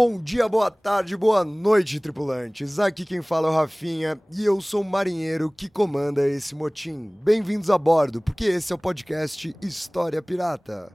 Bom dia, boa tarde, boa noite, tripulantes. Aqui quem fala é o Rafinha e eu sou o marinheiro que comanda esse motim. Bem-vindos a bordo, porque esse é o podcast História Pirata.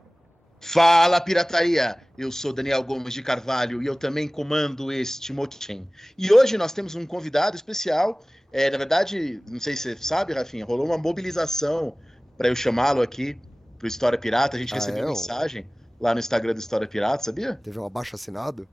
Fala, pirataria! Eu sou Daniel Gomes de Carvalho e eu também comando este motim. E hoje nós temos um convidado especial. É, na verdade, não sei se você sabe, Rafinha, rolou uma mobilização para eu chamá-lo aqui para o História Pirata. A gente Ah, recebeu é? mensagem lá no Instagram do História Pirata, sabia? Teve um abaixo assinado?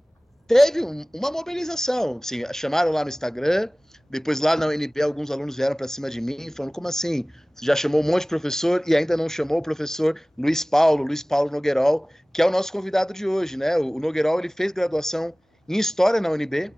Teve um- uma mobilização. Assim, chamaram lá no Instagram, depois lá na UNB alguns alunos vieram para cima de mim falando: como assim? Você já chamou um monte de professor e ainda não chamou o professor Luiz Paulo, Luiz Paulo Nogueirol, que é o nosso convidado de hoje, né? O o ele fez graduação em História na UNB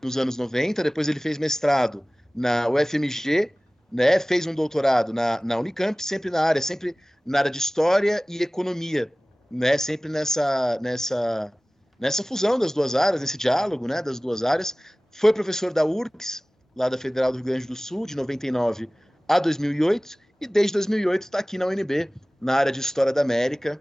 nos anos 90, depois ele fez mestrado na UFMG, né? Fez um doutorado na, na Unicamp, sempre na área, sempre na área de História e Economia, né? Sempre nessa nessa nessa fusão das duas áreas, nesse diálogo né, das duas áreas. Foi professor da URCS, lá da Federal do Rio Grande do Sul, de 99 a 2008, e desde 2008 está aqui na UNB, na área de História da América.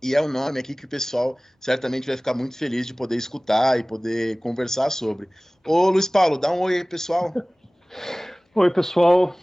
E é um nome aqui que o pessoal certamente vai ficar muito feliz de poder escutar e poder conversar sobre. Ô Luiz Paulo, dá um oi aí, pessoal. Oi, pessoal.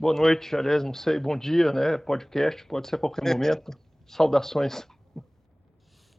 Boa noite, aliás, não sei, bom dia, né? Podcast, pode ser a qualquer momento. Saudações.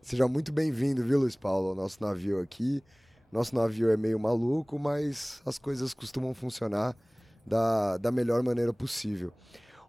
Seja muito bem-vindo, viu, Luiz Paulo, ao nosso navio aqui. Nosso navio é meio maluco, mas as coisas costumam funcionar da, da melhor maneira possível.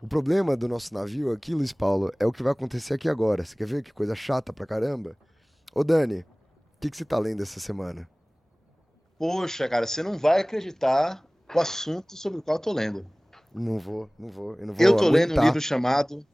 O problema do nosso navio aqui, Luiz Paulo, é o que vai acontecer aqui agora. Você quer ver que coisa chata pra caramba? Ô, Dani, o que, que você tá lendo essa semana? Poxa, cara, você não vai acreditar o assunto sobre o qual eu tô lendo. Não vou, não vou. Eu, não vou Eu tô lendo um aguentar. livro chamado.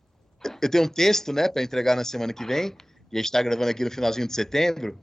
Eu tenho um texto, né, para entregar na semana que vem, e a gente está gravando aqui no finalzinho de setembro.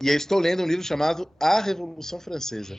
E eu estou lendo um livro chamado A Revolução Francesa,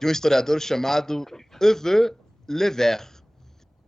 de um historiador chamado Evé Lever,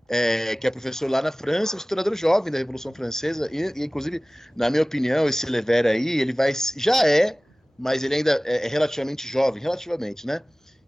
é, que é professor lá na França, um historiador jovem da Revolução Francesa, e, e, inclusive, na minha opinião, esse Lever aí, ele vai. Já é, mas ele ainda é, é relativamente jovem, relativamente, né?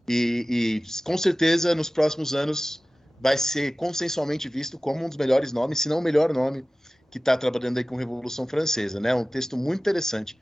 E, e com certeza nos próximos anos vai ser consensualmente visto como um dos melhores nomes, se não o melhor nome que está trabalhando aí com Revolução Francesa, né? Um texto muito interessante.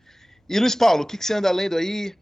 E Luiz Paulo, o que, que você anda lendo aí?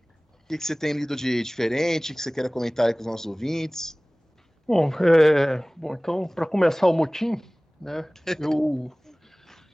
O que, que você tem lido de diferente? que você queira comentar aí com os nossos ouvintes? Bom, é, bom então, para começar o motim, né, eu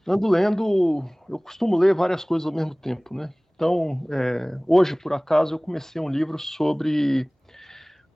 ando lendo, eu costumo ler várias coisas ao mesmo tempo, né? Então, é, hoje, por acaso, eu comecei um livro sobre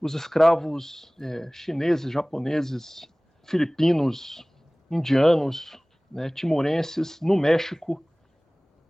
os escravos é, chineses, japoneses, filipinos, indianos, né, timorenses no México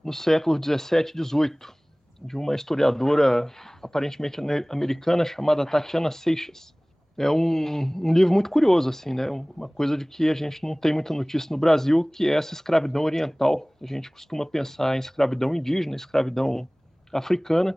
no século 17 e 18, de uma historiadora aparentemente americana chamada Tatiana Seixas. É um, um, livro muito curioso, assim, né? Uma coisa de que a gente não tem muita notícia no Brasil, que é essa escravidão oriental. A gente costuma pensar em escravidão indígena, escravidão africana,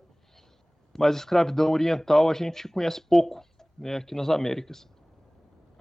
mas escravidão oriental a gente conhece pouco, né, aqui nas Américas.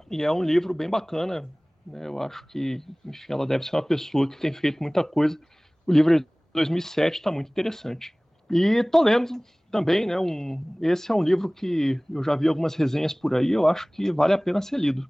E é um livro bem bacana, né? Eu acho que, enfim, ela deve ser uma pessoa que tem feito muita coisa. O livro de 2007 está muito interessante. E tô lendo também, né? Um, esse é um livro que eu já vi algumas resenhas por aí, eu acho que vale a pena ser lido.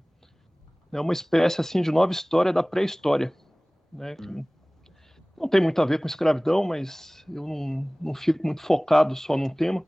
É uma espécie assim de nova história da pré-história, né? Hum. Não tem muito a ver com escravidão, mas eu não, não fico muito focado só num tema.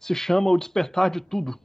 Se chama O Despertar de Tudo,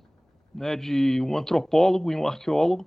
né? De um antropólogo e um arqueólogo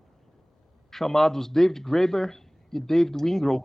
chamados David Graeber e David Wingrove,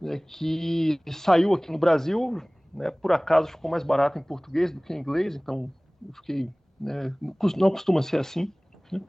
né? que saiu aqui no Brasil né, por acaso ficou mais barato em português do que em inglês, então eu fiquei. Né, não costuma ser assim. Né?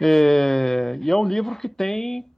É, e é um livro que tem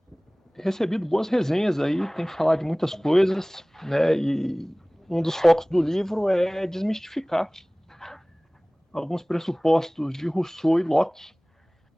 recebido boas resenhas aí, tem falado de muitas coisas, né, e um dos focos do livro é desmistificar alguns pressupostos de Rousseau e Locke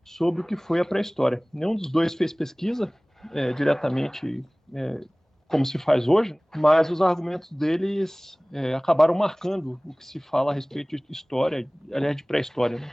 sobre o que foi a pré-história. Nenhum dos dois fez pesquisa é, diretamente é, como se faz hoje, mas os argumentos deles é, acabaram marcando o que se fala a respeito de história, aliás, de pré-história. Né?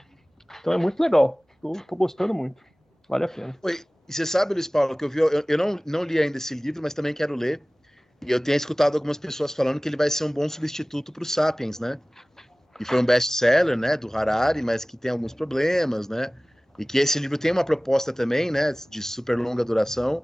Então é muito legal. Estou gostando muito. Vale a pena. Oi, e você sabe, Luiz Paulo, que eu vi, eu, eu não, não li ainda esse livro, mas também quero ler. E eu tenho escutado algumas pessoas falando que ele vai ser um bom substituto para o Sapiens, né? E foi um best-seller, né, do Harari, mas que tem alguns problemas, né? E que esse livro tem uma proposta também, né, de super longa duração,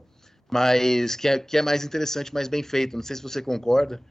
mas que é, que é mais interessante, mais bem feito. Não sei se você concorda.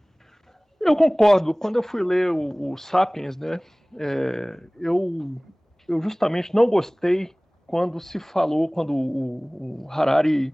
Eu concordo. Quando eu fui ler o, o Sapiens, né, é, eu, eu justamente não gostei quando se falou, quando o, o Harari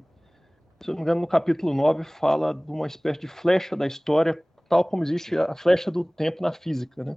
se eu não me engano, no capítulo 9 fala de uma espécie de flecha da história, tal como existe a flecha do tempo na física, né?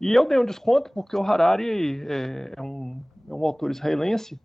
E eu dei um desconto porque o Harari é, é um, é um autor israelense,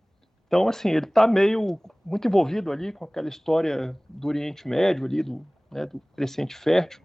então, assim, ele está meio muito envolvido ali com aquela história do Oriente Médio, ali, do, né, do crescente fértil,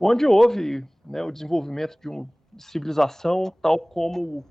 onde houve né, o desenvolvimento de uma civilização tal como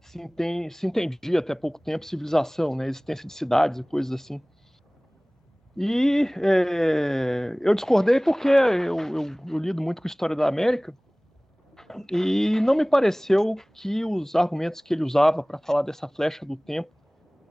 se, entende, se entendia até pouco tempo civilização, né, existência de cidades e coisas assim. E é, eu discordei porque eu, eu, eu, lido muito com a história da América e não me pareceu que os argumentos que ele usava para falar dessa flecha do tempo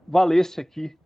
valesse aqui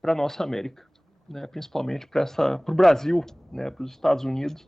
para nossa América, né, principalmente para o Brasil, né, para os Estados Unidos.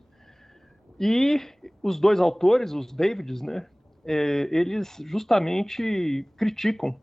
E os dois autores, os Davids, né, é, eles justamente criticam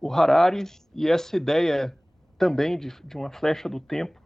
o Harari e essa ideia também de, de uma flecha do tempo,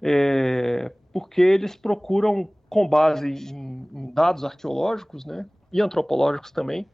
é, porque eles procuram, com base em, em, dados arqueológicos né, e antropológicos também,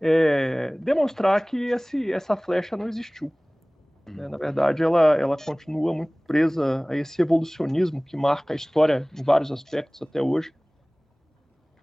é, demonstrar que esse, essa flecha não existiu. Né? Na verdade, ela, ela continua muito presa a esse evolucionismo que marca a história em vários aspectos até hoje,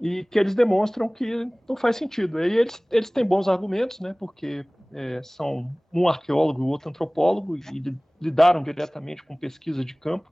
e que eles demonstram que não faz sentido. Aí eles, eles têm bons argumentos, né, porque é, são um arqueólogo e outro antropólogo e lidaram diretamente com pesquisa de campo,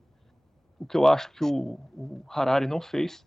o que eu acho que o, o Harari não fez.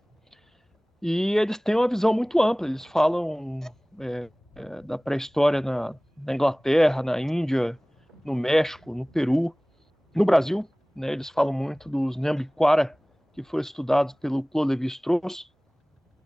E eles têm uma visão muito ampla, eles falam é, é, da pré-história na, na, Inglaterra, na Índia, no México, no Peru, no Brasil. Né, eles falam muito dos Nambiquara, que foram estudados pelo Claude Lévi-Strauss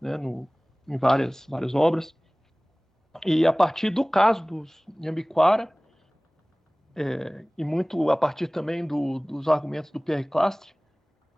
né, no, em várias, várias obras. E a partir do caso dos Nhambiquara, é, e muito a partir também do, dos argumentos do Pierre Clastre,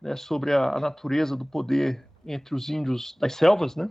né, sobre a, a, natureza do poder entre os índios das selvas, né,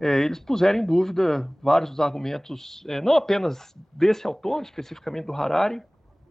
é, eles puseram em dúvida vários dos argumentos, é, não apenas desse autor, especificamente do Harari,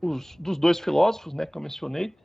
os, dos dois filósofos né, que eu mencionei,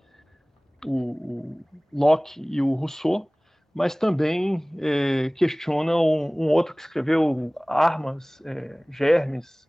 o, o Locke e o Rousseau, mas também é, questiona um, um, outro que escreveu Armas, é, Germes.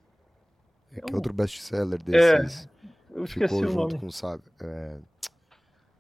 É, que é outro best-seller desses. É, eu esqueci Ficou o junto nome. com, sabe, é,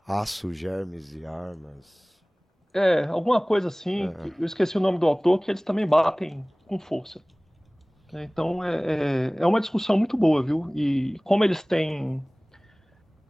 Aço, Germes e Armas. É, alguma coisa assim. É. Eu esqueci o nome do autor, que eles também batem com força. Então é, é, é uma discussão muito boa, viu? E como eles têm.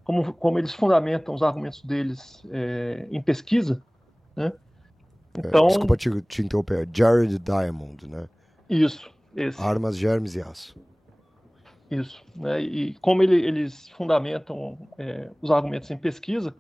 Como, como eles fundamentam os argumentos deles é, em pesquisa, né? É, então, desculpa te, te interromper, Jared Diamond, né? Isso, esse. Armas, germes e aço. Isso, né? E como ele, eles fundamentam é, os argumentos em pesquisa,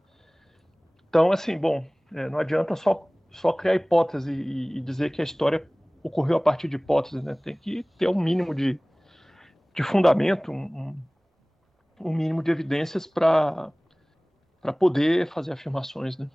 então, assim, bom, é, não adianta só, só criar hipótese e, e, dizer que a história ocorreu a partir de hipóteses, né? Tem que ter um mínimo de, de fundamento, um, um mínimo de evidências para poder fazer afirmações, né?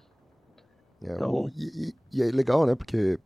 É, então... e, e, é legal, né? Porque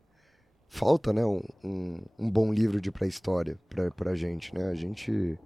falta, né, um, um, um bom livro de pré-história pra, pra gente, né? A gente,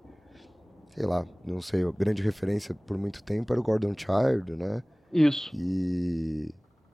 sei lá, não sei, a grande referência por muito tempo era o Gordon Child, né? Isso. E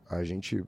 a gente,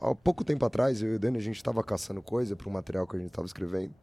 há pouco tempo atrás, eu e o Dani, a gente estava caçando coisa para o material que a gente estava escrevendo.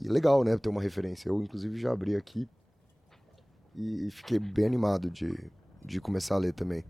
E legal, né, ter uma referência. Eu, inclusive, já abri aqui e, e fiquei bem animado de, de começar a ler também.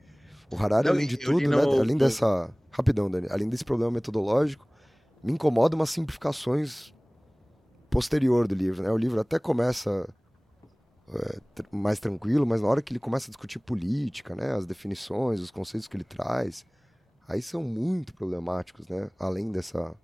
O Harari, não, além de tudo, né, além dessa. Rapidão, Dani, além desse problema metodológico, me incomoda umas simplificações posterior do livro. Né? O livro até começa é, mais tranquilo, mas na hora que ele começa a discutir política, né, as definições, os conceitos que ele traz, aí são muito problemáticos, né? Além dessa.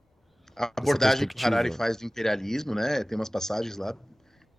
A abordagem que o Harari faz do imperialismo, né? Tem umas passagens lá que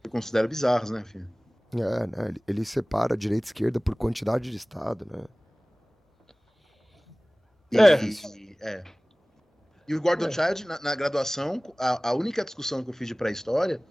eu considero bizarras, né, filho? É, né? Ele, ele separa direita e esquerda por quantidade de estado, né? E, É. e- é. E o Gordon É. Child, na, na graduação, a, a única discussão que eu fiz de pré-história,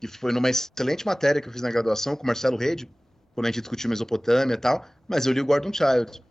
que foi numa excelente matéria que eu fiz na graduação com o Marcelo Rede, quando a gente discutiu Mesopotâmia e tal, mas eu li o Gordon Child.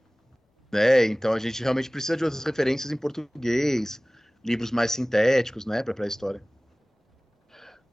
Né? Então a gente realmente precisa de outras referências em português, livros mais sintéticos, né, para pré-história.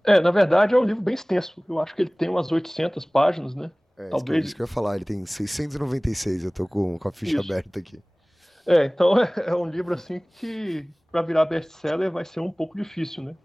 É, na verdade é um livro bem extenso. Eu acho que ele tem umas 800 páginas, né? É, isso que- Talvez. isso que eu ia falar, ele tem 696, eu tô com, com a ficha Isso. aberta aqui. É, então é, é um livro assim que para virar best-seller vai ser um pouco difícil, né?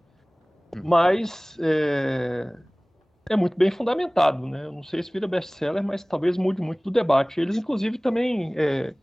Mas é, é muito bem fundamentado, né? Eu não sei se vira best-seller, mas talvez mude muito do debate. Eles, inclusive, também é,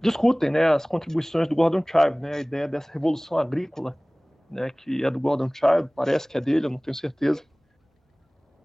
discutem, né, as contribuições do Gordon Child, né? A ideia dessa revolução agrícola, né? Que é do Gordon Child, parece que é dele, eu não tenho certeza.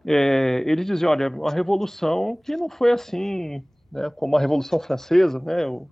É, dizem, olha, uma revolução que não foi assim, né, como a Revolução Francesa, né? O,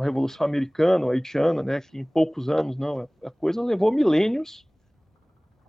a Revolução Americana, haitiana, né, que em poucos anos, não, a coisa levou milênios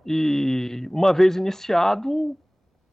e uma vez iniciado,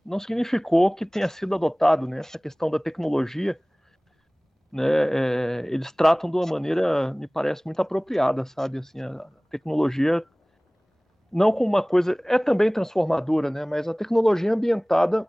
não significou que tenha sido adotado, né, essa questão da tecnologia, né, é, eles tratam de uma maneira, me parece, muito apropriada, sabe, assim, a tecnologia não como uma coisa, é também transformadora, né, mas a tecnologia ambientada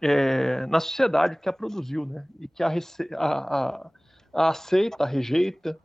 é, na sociedade que a produziu, né, e que a, a a aceita, a rejeita.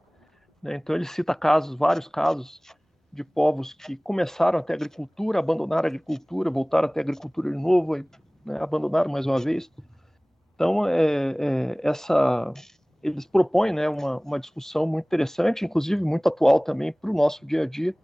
Né? Então ele cita casos, vários casos de povos que começaram até a agricultura, abandonaram a agricultura, voltaram até a agricultura de novo, né, abandonaram mais uma vez. Então é, é, essa eles propõem né, uma, uma discussão muito interessante, inclusive muito atual também para o nosso dia a dia,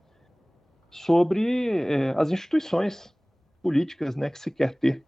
sobre é, as instituições políticas né, que se quer ter.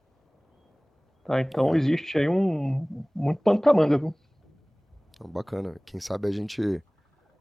Tá? Então existe aí um muito pano para manga, viu? Bacana. Quem sabe a gente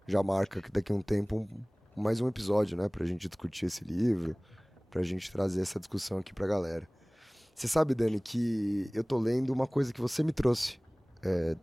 já marca daqui a um tempo mais um episódio, né? Pra gente discutir esse livro, pra gente trazer essa discussão aqui pra galera. Você sabe, Dani, que eu tô lendo uma coisa que você me trouxe é,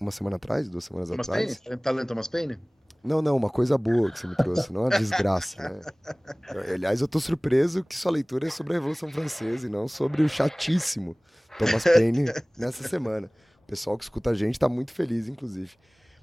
uma semana atrás, duas semanas Thomas atrás. Paine? Tá lendo Thomas Paine? Não, não, uma coisa boa que você me trouxe, não uma desgraça, né? Aliás, eu tô surpreso que sua leitura é sobre a Revolução Francesa e não sobre o chatíssimo Thomas Paine nessa semana. O pessoal que escuta a gente tá muito feliz, inclusive.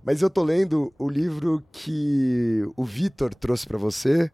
Mas eu tô lendo o livro que o Vitor trouxe pra você,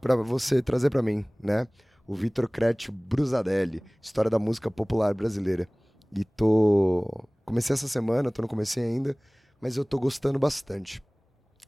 pra você trazer pra mim, né? O Vitor Crete Brusadelli, História da Música Popular Brasileira. E tô... Comecei essa semana, tô no comecinho ainda, mas eu tô gostando bastante.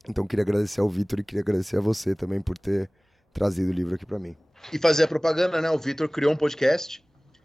Então queria agradecer ao Vitor e queria agradecer a você também por ter trazido o livro aqui pra mim. E fazer a propaganda, né? O Vitor criou um podcast.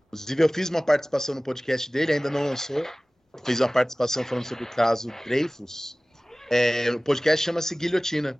Inclusive, eu fiz uma participação no podcast dele, ainda não lançou. Fiz uma participação falando sobre o caso Dreyfus. É, o podcast chama-se Guilhotina.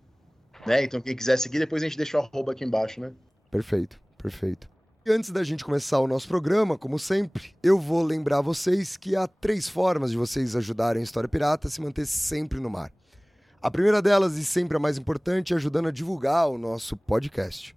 Né? Então, quem quiser seguir, depois a gente deixa o arroba aqui embaixo, né? Perfeito, perfeito. E antes da gente começar o nosso programa, como sempre, eu vou lembrar vocês que há três formas de vocês ajudarem a História Pirata a se manter sempre no mar. A primeira delas, e sempre a mais importante, é ajudando a divulgar o nosso podcast.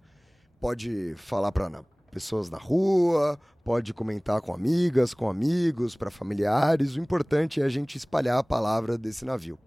Pode falar para pessoas na rua, pode comentar com amigas, com amigos, para familiares. O importante é a gente espalhar a palavra desse navio.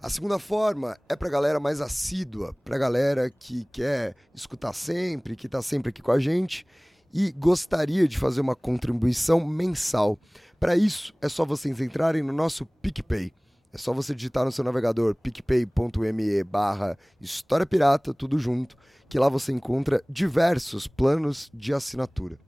A segunda forma é pra galera mais assídua, pra galera que quer escutar sempre, que tá sempre aqui com a gente e gostaria de fazer uma contribuição mensal. Para isso, é só vocês entrarem no nosso PicPay. É só você digitar no seu navegador picpay.me barra História Pirata, tudo junto, que lá você encontra diversos planos de assinatura.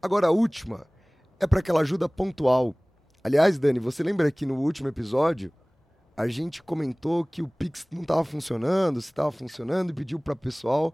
Agora, a última é para aquela ajuda pontual. Aliás, Dani, você lembra que no último episódio a gente comentou que o Pix não estava funcionando, se estava funcionando, e pediu para o pessoal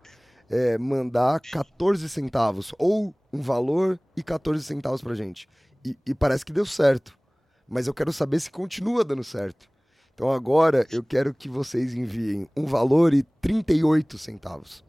é, mandar 14 centavos, ou um valor e 14 centavos para gente. E, e parece que deu certo. Mas eu quero saber se continua dando certo. Então agora eu quero que vocês enviem um valor e 38 centavos.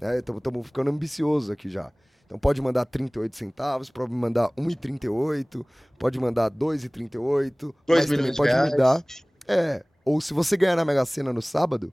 Né? Estamos ficando ambiciosos aqui já. Então pode mandar 38 centavos, pode mandar 1,38, pode mandar 2,38. Dois mas também milhões de pode reais. me dar é, ou se você ganhar na Mega Sena no sábado,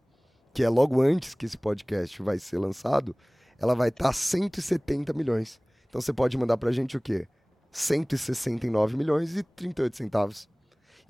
que é logo antes que esse podcast vai ser lançado, ela vai estar 170 milhões. Então você pode mandar pra gente o quê? 169 milhões e 38 centavos.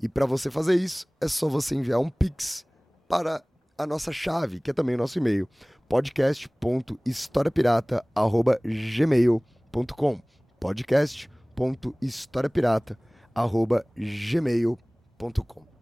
E para você fazer isso, é só você enviar um pix para a nossa chave, que é também o nosso e-mail, podcast.historiapirata@gmail.com. podcast.historiapirata.gmail.com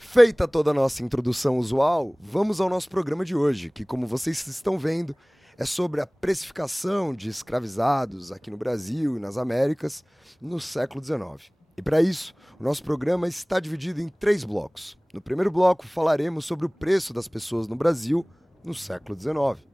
Feita toda a nossa introdução usual, vamos ao nosso programa de hoje, que, como vocês estão vendo, é sobre a precificação de escravizados aqui no Brasil e nas Américas no século XIX. E para isso, o nosso programa está dividido em três blocos. No primeiro bloco, falaremos sobre o preço das pessoas no Brasil no século XIX.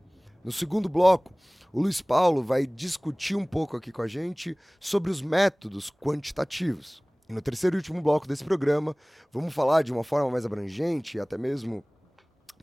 No segundo bloco, o Luiz Paulo vai discutir um pouco aqui com a gente sobre os métodos quantitativos. E no terceiro e último bloco desse programa, vamos falar de uma forma mais abrangente, até mesmo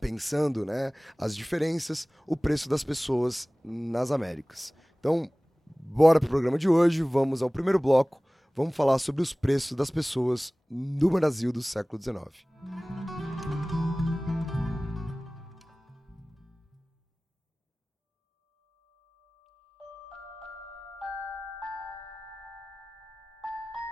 pensando né, as diferenças, o preço das pessoas nas Américas. Então, bora para o programa de hoje, vamos ao primeiro bloco, vamos falar sobre os preços das pessoas no Brasil do século XIX.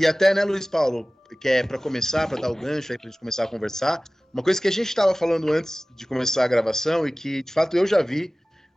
E até, né, Luiz Paulo, que é para começar, para dar o gancho aí, para gente começar a conversar, uma coisa que a gente estava falando antes de começar a gravação e que, de fato, eu já vi,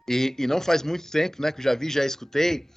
e, e não faz muito tempo, né, que eu já vi, já escutei,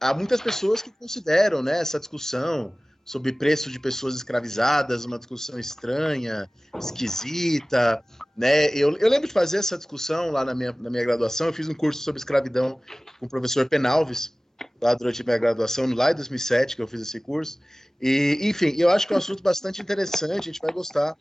há muitas pessoas que consideram, né, essa discussão sobre preço de pessoas escravizadas, uma discussão estranha, esquisita, né? Eu, eu lembro de fazer essa discussão lá na minha, na minha graduação, eu fiz um curso sobre escravidão com o professor Penalves, lá durante minha graduação, lá em 2007 que eu fiz esse curso, e, enfim, eu acho que é um assunto bastante interessante, a gente vai gostar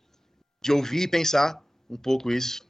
de ouvir e pensar um pouco isso.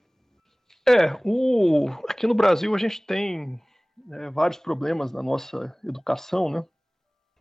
É, o... aqui no Brasil a gente tem né, vários problemas na nossa educação, né?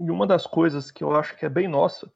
E uma das coisas que eu acho que é bem nossa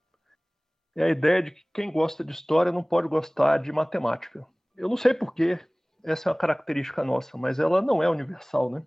é a ideia de que quem gosta de história não pode gostar de matemática. Eu não sei porquê, essa é uma característica nossa, mas ela não é universal, né?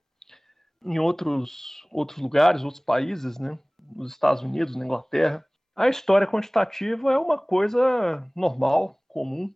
Em outros, outros lugares, outros países, né? Nos Estados Unidos, na Inglaterra, a história quantitativa é uma coisa normal, comum,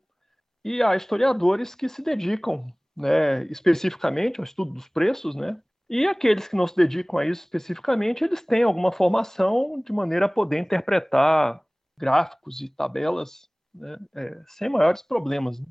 e há historiadores que se dedicam né, especificamente ao estudo dos preços, né? E aqueles que não se dedicam a isso especificamente, eles têm alguma formação de maneira a poder interpretar gráficos e tabelas né, é, sem maiores problemas. Né?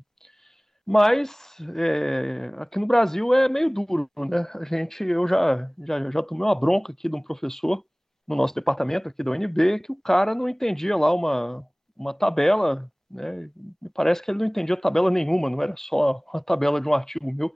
Mas é, aqui no Brasil é meio duro, né? A gente, eu já, já, já tomei uma bronca aqui de um professor no nosso departamento aqui da UNB que o cara não entendia lá uma, uma tabela, né? Me parece que ele não entendia tabela nenhuma, não era só uma tabela de um artigo meu.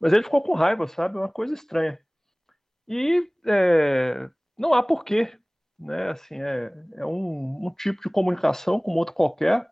Mas ele ficou com raiva, sabe? Uma coisa estranha. E é, não há porquê, né? Assim, é, é um, um, tipo de comunicação como outro qualquer.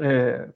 É,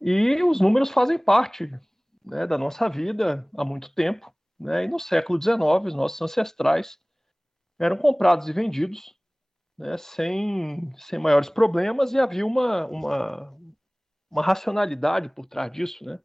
e os números fazem parte né, da nossa vida há muito tempo. Né? E no século XIX, os nossos ancestrais eram comprados e vendidos né, sem, sem maiores problemas e havia uma, uma, uma racionalidade por trás disso. Né?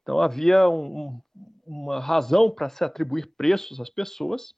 Então havia um, uma razão para se atribuir preços às pessoas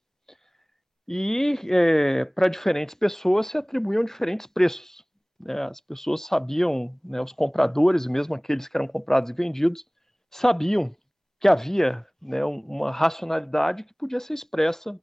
e é, para diferentes pessoas se atribuíam diferentes preços. Né? As pessoas sabiam, né, os compradores mesmo aqueles que eram comprados e vendidos, sabiam que havia né, uma racionalidade que podia ser expressa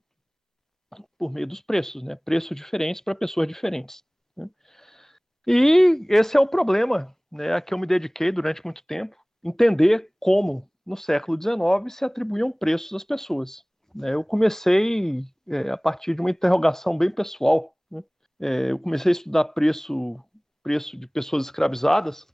por meio dos preços, né? preços diferentes para pessoas diferentes. Né? E esse é o problema né, a que eu me dediquei durante muito tempo, entender como, no século XIX, se atribuíam preços às pessoas. Né? Eu comecei é, a partir de uma interrogação bem pessoal. É, eu comecei a estudar preço, preço de pessoas escravizadas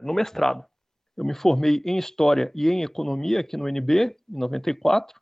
no mestrado. Eu me formei em História e em Economia aqui no UNB, em 94.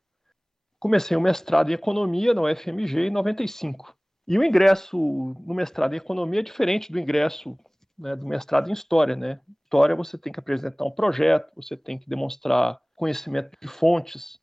Comecei o mestrado em Economia na UFMG em 95. E o ingresso no mestrado em Economia é diferente do ingresso né, do mestrado em História. Né? História você tem que apresentar um projeto, você tem que demonstrar conhecimento de fontes,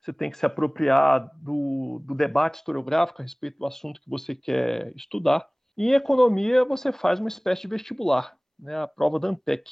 você tem que se apropriar do, do debate historiográfico a respeito do assunto que você quer estudar. Em Economia você faz uma espécie de vestibular, né, a prova da ANPEC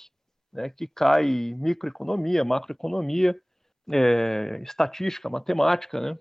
né, que cai microeconomia, macroeconomia, é, estatística, matemática, né?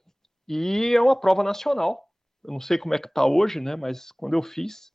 E é uma prova nacional. Eu não sei como é que está hoje, né? Mas quando eu fiz,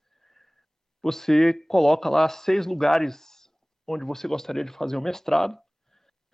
você coloca lá seis lugares onde você gostaria de fazer o mestrado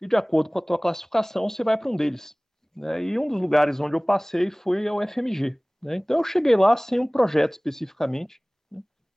e de acordo com a tua classificação você vai para um deles. Né? E um dos lugares onde eu passei foi o FMG. Né? Então eu cheguei lá sem um projeto especificamente,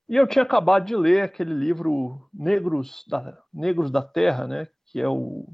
e eu tinha acabado de ler aquele livro Negros da, Negros da Terra, né, que é o,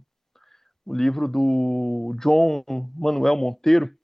o livro do John Manuel Monteiro,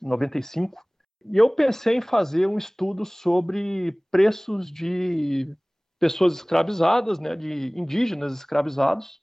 95. E eu pensei em fazer um estudo sobre preços de pessoas escravizadas, né, de indígenas escravizados.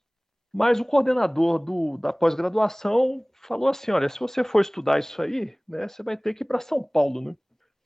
Mas o coordenador do, da pós-graduação falou assim: olha, se você for estudar isso aí, né, você vai ter que ir para São Paulo. Né?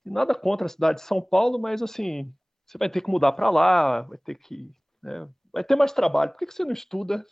E nada contra a cidade de São Paulo, mas assim, você vai ter que mudar para lá, vai ter que. Né, vai ter mais trabalho. Por que, que você não estuda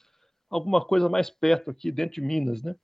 alguma coisa mais perto aqui, dentro de Minas, né?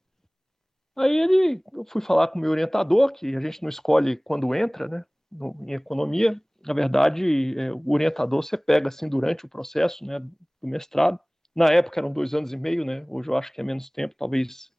Aí ele, eu fui falar com o meu orientador, que a gente não escolhe quando entra, né, no, em economia. Na verdade, é, o orientador você pega assim durante o processo, né, do mestrado. Na época eram dois anos e meio, né? Hoje eu acho que é menos tempo, talvez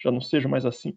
já não seja mais assim.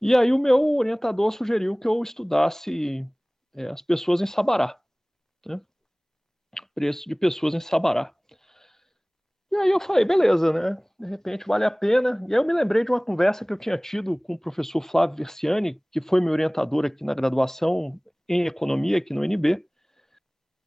E aí o meu orientador sugeriu que eu estudasse é, as pessoas em Sabará, né? preço de pessoas em Sabará. E aí eu falei, beleza, né? De repente vale a pena. E aí eu me lembrei de uma conversa que eu tinha tido com o professor Flávio Versiani, que foi meu orientador aqui na graduação em economia aqui no NB,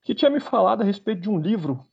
que tinha me falado a respeito de um livro,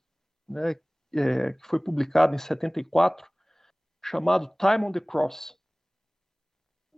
né, é, que foi publicado em 74, chamado Time on the Cross,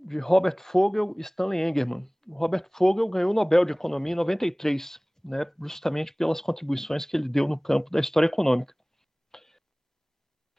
de Robert Fogel e Stanley Engerman. O Robert Fogel ganhou o Nobel de Economia em 93, né, justamente pelas contribuições que ele deu no campo da história econômica.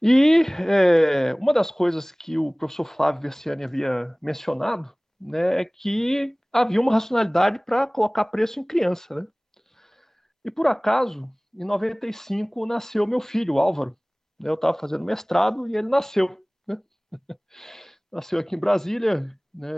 E é, uma das coisas que o professor Flávio Versiani havia mencionado né, é que havia uma racionalidade para colocar preço em criança. Né? E por acaso, em 95, nasceu meu filho, Álvaro. Eu estava fazendo mestrado e ele nasceu. Né? nasceu aqui em Brasília, né?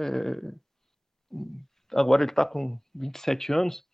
agora ele está com 27 anos.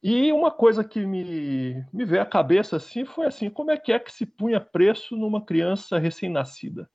E uma coisa que me, me veio à cabeça assim foi assim, como é que é que se punha preço numa criança recém-nascida?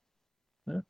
Né?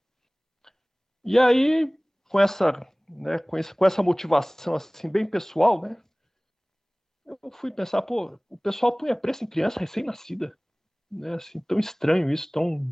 E aí, com essa, né, com, esse, com essa motivação assim bem pessoal, né, eu fui pensar, pô, o pessoal punha preço em criança recém-nascida, né, assim, tão estranho isso, tão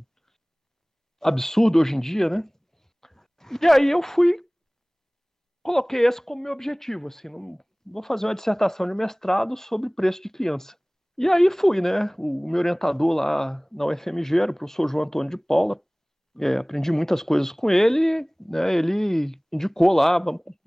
absurdo hoje em dia, né? E aí eu fui, coloquei esse como meu objetivo, assim, não, vou fazer uma dissertação de mestrado sobre preço de criança. E aí fui, né? O meu orientador lá na UFMG era o professor João Antônio de Paula. É, aprendi muitas coisas com ele, né? Ele indicou lá,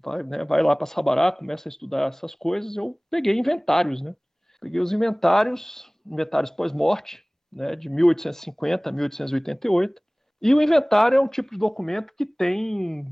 vai, né, vai lá para Sabará, começa a estudar essas coisas. Eu peguei inventários, né? Peguei os inventários, inventários pós-morte, né, de 1850 a 1888. E o inventário é um tipo de documento que tem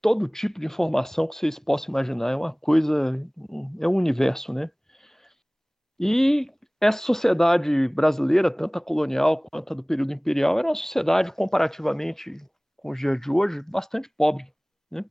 todo tipo de informação que vocês possam imaginar. É uma coisa, é um universo, né? E essa sociedade brasileira, tanto a colonial quanto a do período imperial, era uma sociedade comparativamente com os dias de hoje bastante pobre, né?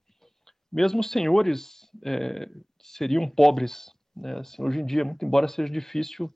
Mesmo os senhores é, seriam pobres, né? Assim, hoje em dia, muito embora seja difícil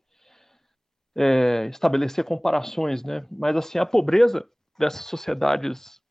é, estabelecer comparações, né? Mas assim a pobreza dessas sociedades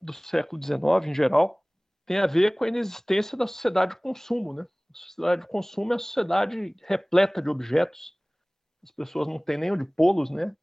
do século XIX em geral tem a ver com a inexistência da sociedade de consumo. Né? A sociedade de consumo é a sociedade repleta de objetos, as pessoas não têm nem onde pô-los, né?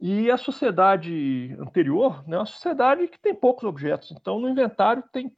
E a sociedade anterior né, é uma sociedade que tem poucos objetos. Então, no inventário tem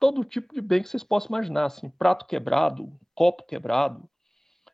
todo tipo de bem que vocês possam imaginar, assim, prato quebrado, copo quebrado,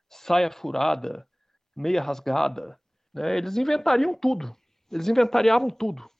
saia furada, meia rasgada. Né? Eles inventariam tudo. Eles inventariavam tudo.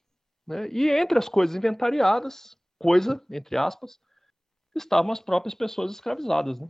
Né? E entre as coisas inventariadas, coisa, entre aspas, estavam as próprias pessoas escravizadas. Né?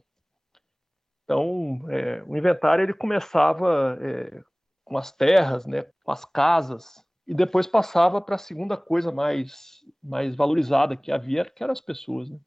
Então, é, o inventário ele começava é, com as terras, né, com as casas, e depois passava para a segunda coisa mais, mais valorizada que havia, que eram as pessoas. Né?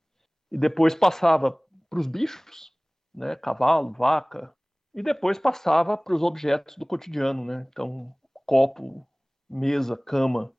E depois passava para os bichos, né, cavalo, vaca, e depois passava para os objetos do cotidiano, né? Então, copo, mesa, cama,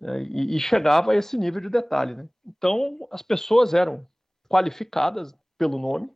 né? e, e, chegava a esse nível de detalhe. Né? Então, as pessoas eram qualificadas pelo nome,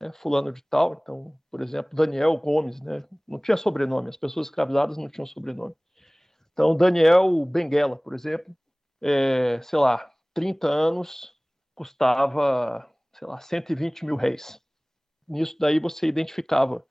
né, fulano de tal. Então, por exemplo, Daniel Gomes, né, não tinha sobrenome, as pessoas escravizadas não tinham sobrenome. Então, Daniel Benguela, por exemplo, é, sei lá, 30 anos, custava, sei lá, 120 mil réis. Nisso daí você identificava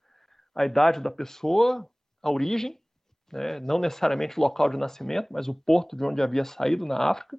a idade da pessoa, a origem, né, não necessariamente o local de nascimento, mas o porto de onde havia saído na África,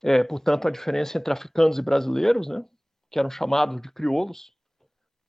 é, portanto, a diferença entre africanos e brasileiros, né, que eram chamados de crioulos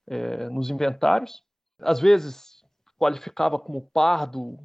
é, nos inventários. Às vezes, qualificava como pardo,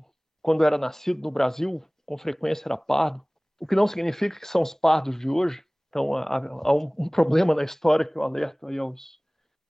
quando era nascido no Brasil, com frequência era pardo. o que não significa que são os pardos de hoje. Então, há, um, um, problema na história que eu alerto aí aos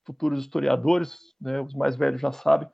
futuros historiadores, né, os mais velhos já sabem.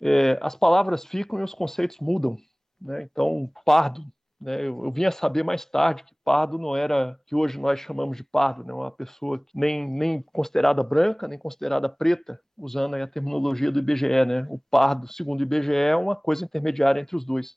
É, as palavras ficam e os conceitos mudam. Né? Então, pardo né? Eu, eu vim a saber mais tarde que pardo não era que hoje nós chamamos de pardo, né? uma pessoa nem, nem considerada branca, nem considerada preta, usando a terminologia do IBGE. Né? O pardo, segundo o IBGE, é uma coisa intermediária entre os dois.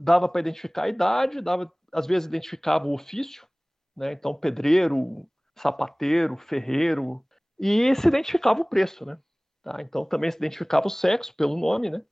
Dava para identificar a idade, dava, às vezes identificava o ofício, né? então pedreiro, sapateiro, ferreiro, e se identificava o preço. Né? Tá? Então também se identificava o sexo pelo nome, né?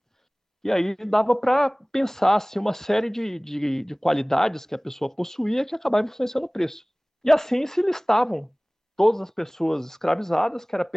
E aí dava para pensar assim, uma série de, de, de, qualidades que a pessoa possuía que acabavam influenciando o preço. E assim se listavam todas as pessoas escravizadas que, era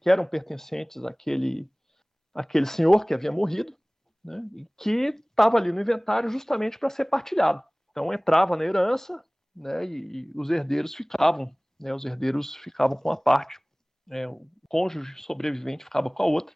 que eram pertencentes àquele, àquele senhor que havia morrido, né, e que estava ali no inventário justamente para ser partilhado. Então entrava na herança né, e, e os herdeiros ficavam, né, os herdeiros ficavam com a parte, né, o cônjuge sobrevivente ficava com a outra.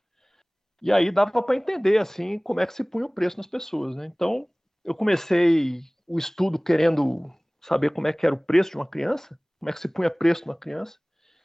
E aí dava para entender assim como é que se punha o preço nas pessoas, né? Então eu comecei o estudo querendo saber como é que era o preço de uma criança, como é que se punha preço numa criança.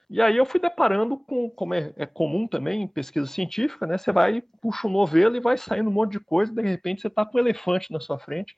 E aí eu fui deparando com, como é, é, comum também em pesquisa científica, né? Você vai, puxa um novelo e vai saindo um monte de coisa, e de repente você está com um elefante na sua frente,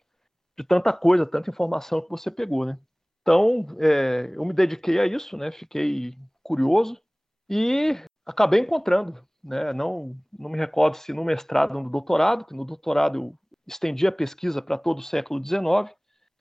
de tanta coisa, tanta informação que você pegou, né? Então, é, eu me dediquei a isso, né? Fiquei curioso e acabei encontrando né? Não, não me recordo se no mestrado ou no doutorado, que no doutorado eu estendi a pesquisa para todo o século XIX,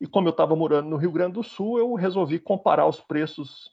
e como eu estava morando no Rio Grande do Sul, eu resolvi comparar os preços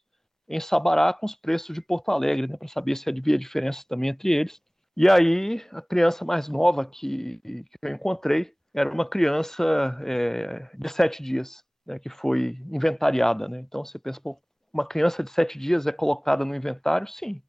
em Sabará com os preços de Porto Alegre, né, para saber se havia diferença também entre eles. E aí, a criança mais nova que, que eu encontrei era uma criança é, de sete dias, né, que foi inventariada. Né? Então, você pensa, pô, uma criança de sete dias é colocada no inventário? Sim,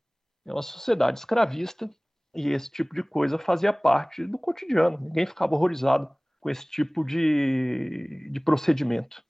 é uma sociedade escravista e esse tipo de coisa fazia parte do cotidiano. Ninguém ficava horrorizado com esse tipo de, de procedimento.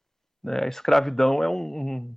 Né? A escravidão é, um,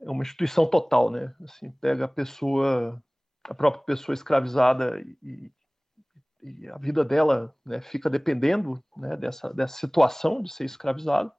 é uma instituição total, né? Assim, pega a pessoa, a própria pessoa escravizada e, e a vida dela né, fica dependendo né, dessa, dessa situação de ser escravizado.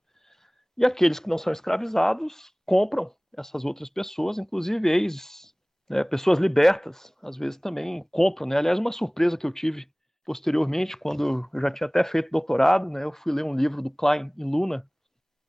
E aqueles que não são escravizados compram essas outras pessoas, inclusive ex né, pessoas libertas, às vezes, também compram. Né? Aliás, uma surpresa que eu tive posteriormente, quando eu já tinha até feito doutorado, né, eu fui ler um livro do Klein e Luna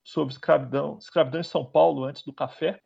sobre escravidão, escravidão em São Paulo antes do café,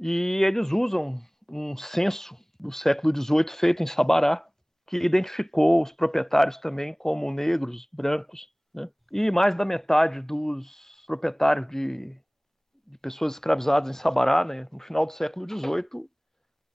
e eles usam um censo do século XVIII feito em Sabará, que identificou os proprietários também como negros, brancos, né? e mais da metade dos proprietários de, de pessoas escravizadas em Sabará, né, no final do século XVIII,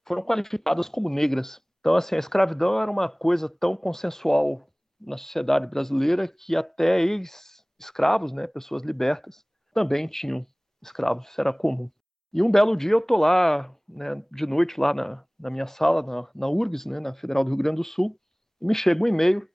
foram qualificadas como negras. Então, assim, a escravidão era uma coisa tão consensual na sociedade brasileira que até ex-escravos, né, pessoas libertas, também tinham escravos, isso era comum. E um belo dia eu tô lá, né, de noite, lá na, na minha sala, na, na URGS, né, na Federal do Rio Grande do Sul, e me chega um e-mail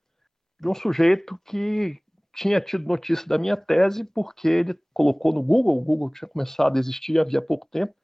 de um sujeito que tinha tido notícia da minha tese porque ele colocou no Google, o Google tinha começado a existir havia pouco tempo,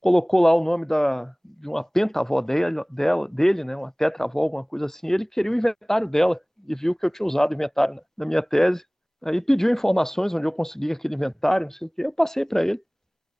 colocou lá o nome da, de uma pentavó dele, dela, dele, né, uma tetravó, alguma coisa assim, ele queria o inventário dela e viu que eu tinha usado o inventário na, na minha tese. Aí pediu informações onde eu consegui aquele inventário, não sei o que, eu passei para ele.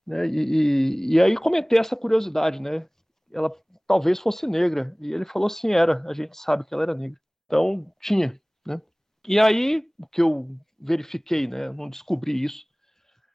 Né, e, e, e, aí comentei essa curiosidade, né? Ela talvez fosse negra. E ele falou assim, era, a gente sabe que ela era negra. Então, tinha, né? E aí, o que eu verifiquei, né? Não descobri isso.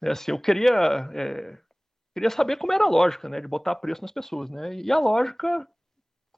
É assim, eu queria é, queria saber como era a lógica, né, de botar preço nas pessoas, né? E a lógica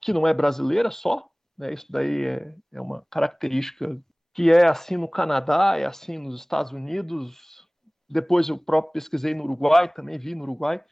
que não é brasileira só, né? Isso daí é, é uma característica que é assim no Canadá, é assim nos Estados Unidos. Depois eu próprio pesquisei no Uruguai, também vi no Uruguai.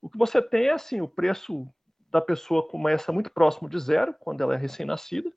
O que você tem é assim, o preço da pessoa começa muito próximo de zero quando ela é recém-nascida.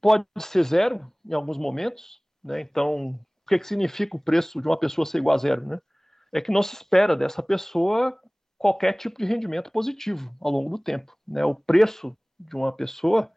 Pode ser zero em alguns momentos, né? Então, o que, que significa o preço de uma pessoa ser igual a zero, né? É que não se espera dessa pessoa qualquer tipo de rendimento positivo ao longo do tempo. Né? O preço de uma pessoa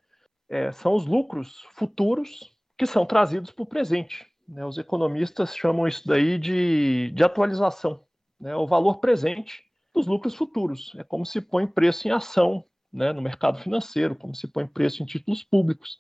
é, são os lucros futuros que são trazidos para o presente. Né? Os economistas chamam isso daí de, de atualização, né? o valor presente dos lucros futuros. É como se põe preço em ação né? no mercado financeiro, como se põe preço em títulos públicos.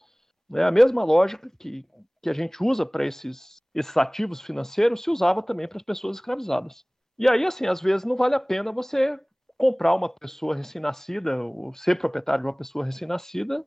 Né? A mesma lógica que, que a gente usa para esses, esses ativos financeiros se usava também para as pessoas escravizadas. E aí, assim, às vezes não vale a pena você comprar uma pessoa recém-nascida ou ser proprietário de uma pessoa recém-nascida,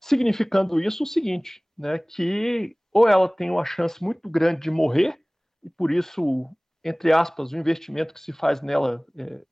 significando isso o seguinte, né, que ou ela tem uma chance muito grande de morrer e por isso, entre aspas, o investimento que se faz nela, é,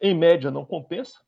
em média, não compensa,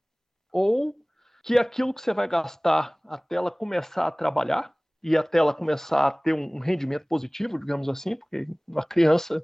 ou que aquilo que você vai gastar até ela começar a trabalhar e até ela começar a ter um rendimento positivo, digamos assim, porque uma criança,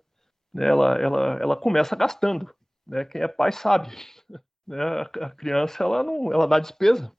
né, ela, ela, ela começa gastando, né? Quem é pai sabe, né? A criança ela não, ela dá despesa,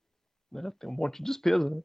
né? Tem um monte de despesa, né?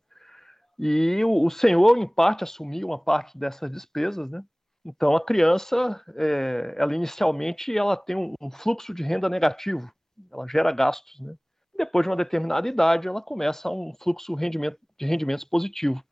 E o, o senhor, em parte, assumiu uma parte dessas despesas, né? Então a criança, é, ela inicialmente ela tem um, um, fluxo de renda negativo, ela gera gastos, né? Depois de uma determinada idade, ela começa um fluxo rendimento, de rendimentos positivo.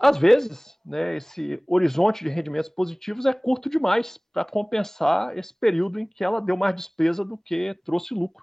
Às vezes, né, esse horizonte de rendimentos positivos é curto demais para compensar esse período em que ela deu mais despesa do que trouxe lucro.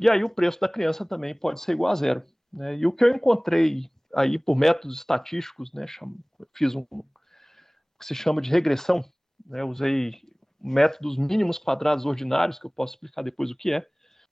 E aí o preço da criança também pode ser igual a zero. Né? E o que eu encontrei aí por métodos estatísticos, né, chamo, fiz um que se chama de regressão, né, usei métodos mínimos quadrados ordinários, que eu posso explicar depois o que é.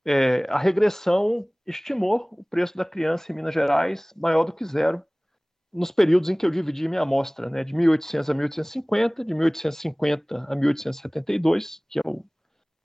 é. A regressão estimou o preço da criança em Minas Gerais maior do que zero nos períodos em que eu dividi minha amostra, né, de 1800 a 1850, de 1850 a 1872, que é o,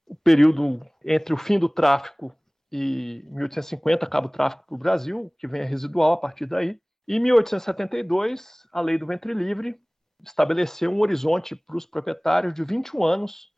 o período entre o fim do tráfico e 1850 acaba o tráfico para o Brasil, que vem a residual a partir daí. E em 1872, a lei do ventre livre estabeleceu um horizonte para os proprietários de 21 anos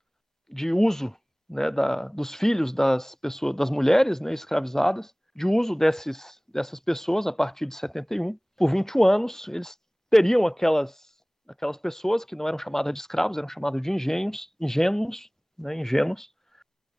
de uso né, da, dos filhos das pessoas, das mulheres né, escravizadas, de uso desses, dessas pessoas a partir de 71. Por 21 anos, eles teriam aquelas, aquelas pessoas que não eram chamadas de escravos, eram chamadas de engenhos, ingênuos, né, ingênuos,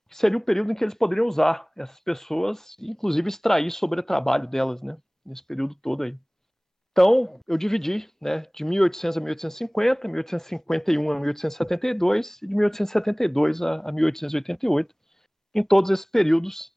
que seria o período em que eles poderiam usar essas pessoas e, inclusive, extrair sobre o trabalho delas, né, nesse período todo aí. Então, eu dividi né, de 1800 a 1850, 1851 a 1872 e de 1872 a, a 1888. Em todos esses períodos,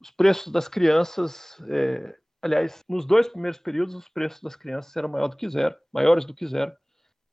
os preços das crianças, é, aliás, nos dois primeiros períodos, os preços das crianças eram maior do que zero, maiores do que zero,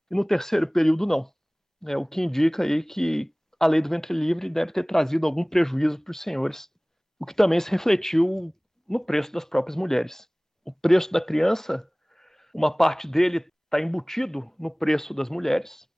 e no terceiro período não. É, o que indica aí que a lei do ventre livre deve ter trazido algum prejuízo para os senhores, o que também se refletiu no preço das próprias mulheres. O preço da criança, uma parte dele está embutido no preço das mulheres,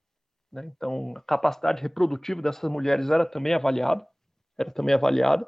né? então a capacidade reprodutiva dessas mulheres era também avaliada, era também avaliada.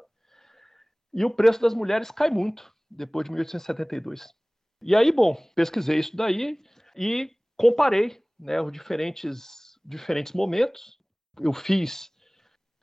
E o preço das mulheres cai muito depois de 1872. E aí, bom, pesquisei isso daí e comparei né, os diferentes, diferentes momentos. Eu fiz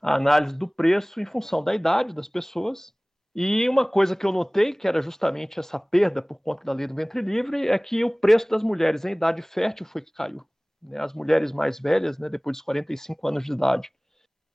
a análise do preço em função da idade das pessoas. E uma coisa que eu notei, que era justamente essa perda por conta da lei do ventre livre, é que o preço das mulheres em idade fértil foi que caiu. Né? As mulheres mais velhas, né, depois dos 45 anos de idade,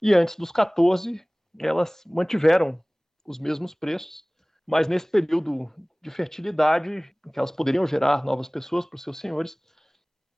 e antes dos 14, elas mantiveram os mesmos preços, mas nesse período de fertilidade, em que elas poderiam gerar novas pessoas para os seus senhores,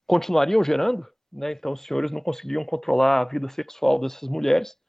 continuariam gerando, né? então os senhores não conseguiam controlar a vida sexual dessas mulheres.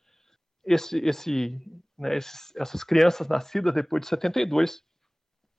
Esse, esse, né, esses, essas crianças nascidas depois de 72,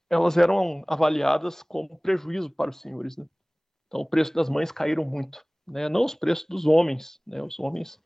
elas eram avaliadas como prejuízo para os senhores. Né? Então o preço das mães caíram muito, né? não os preços dos homens. Né? Os homens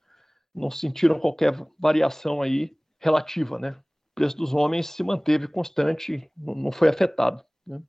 não sentiram qualquer variação aí relativa, né? Preço dos homens se manteve constante, não foi afetado. Né?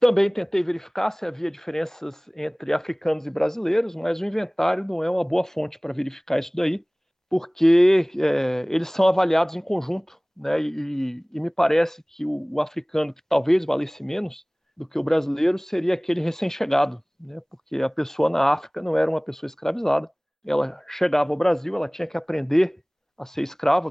Também tentei verificar se havia diferenças entre africanos e brasileiros, mas o inventário não é uma boa fonte para verificar isso daí, porque é, eles são avaliados em conjunto, né? E, e me parece que o, o, africano que talvez valesse menos do que o brasileiro seria aquele recém-chegado, né? Porque a pessoa na África não era uma pessoa escravizada, ela chegava ao Brasil, ela tinha que aprender a ser escrava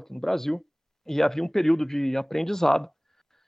aqui no Brasil, e havia um período de aprendizado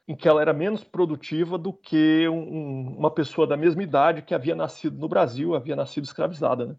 em que ela era menos produtiva do que um, uma pessoa da mesma idade que havia nascido no Brasil, havia nascido escravizada. Né?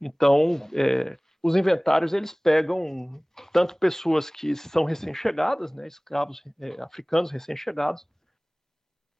Então, é, os inventários eles pegam tanto pessoas que são recém-chegadas, né, escravos é, africanos recém-chegados,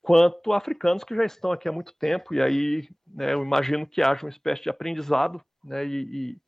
quanto africanos que já estão aqui há muito tempo, e aí né, eu imagino que haja uma espécie de aprendizado, né, e, e,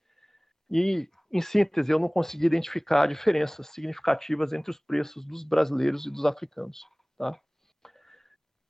e em síntese, eu não consegui identificar diferenças significativas entre os preços dos brasileiros e dos africanos. Tá?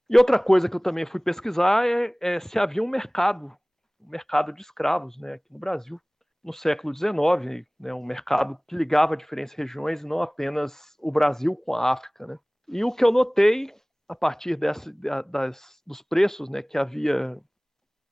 E outra coisa que eu também fui pesquisar é, é se havia um mercado, um mercado de escravos né, aqui no Brasil, no século XIX, né, um mercado que ligava diferentes regiões, não apenas o Brasil com a África. Né? E o que eu notei a partir dessa, das, dos preços né, que havia,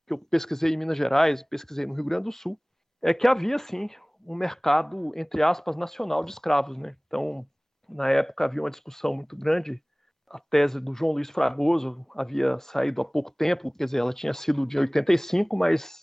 que eu pesquisei em Minas Gerais, pesquisei no Rio Grande do Sul, é que havia sim um mercado, entre aspas, nacional de escravos. Né? Então, na época havia uma discussão muito grande. A tese do João Luiz Fragoso havia saído há pouco tempo, quer dizer, ela tinha sido de 85, mas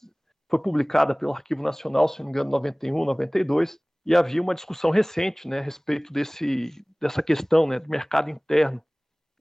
foi publicada pelo Arquivo Nacional, se não me engano, 91, 92, e havia uma discussão recente né, a respeito desse, dessa questão né, do mercado interno.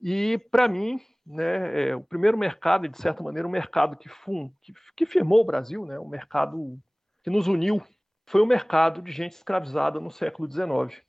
E, para mim, né, é, o primeiro mercado, de certa maneira, o um mercado que, fun, que, que firmou o Brasil, né, um mercado que nos uniu, foi o mercado de gente escravizada no século XIX.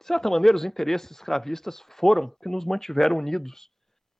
De certa maneira, os interesses escravistas foram que nos mantiveram unidos,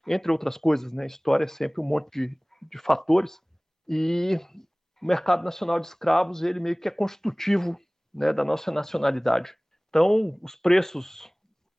entre outras coisas. Né? A história é sempre um monte de, de fatores. E o mercado nacional de escravos ele meio que é constitutivo né, da nossa nacionalidade. Então, os preços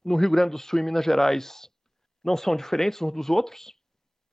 no Rio Grande do Sul e Minas Gerais não são diferentes uns dos outros.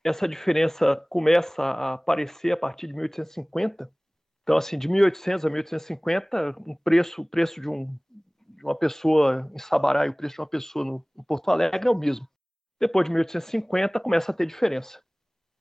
Essa diferença começa a aparecer a partir de 1850. Então, assim, de 1800 a 1850, um preço, o preço de, um, de uma pessoa em Sabará e o preço de uma pessoa no, em Porto Alegre é o mesmo. Depois de 1850, começa a ter diferença.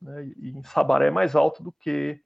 Né? E em Sabará é mais alto do que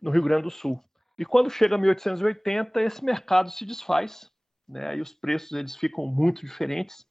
no Rio Grande do Sul. E quando chega 1880, esse mercado se desfaz, né? Os preços eles ficam muito diferentes,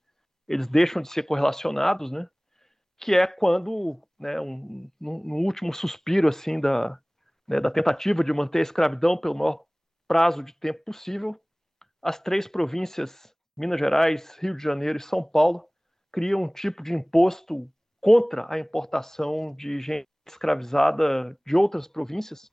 eles deixam de ser correlacionados, né? Que é quando, né, um, no, no último suspiro assim da, né, da tentativa de manter a escravidão pelo maior prazo de tempo possível, as três províncias, Minas Gerais, Rio de Janeiro e São Paulo, criam um tipo de imposto contra a importação de gente escravizada de outras províncias,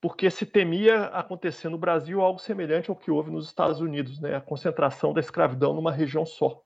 porque se temia acontecer no Brasil algo semelhante ao que houve nos Estados Unidos, né? a concentração da escravidão numa região só.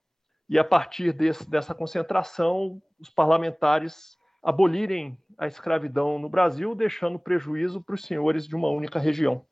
E a partir desse, dessa concentração, os parlamentares abolirem a escravidão no Brasil, deixando prejuízo para os senhores de uma única região.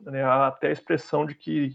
Né? Há até a expressão de que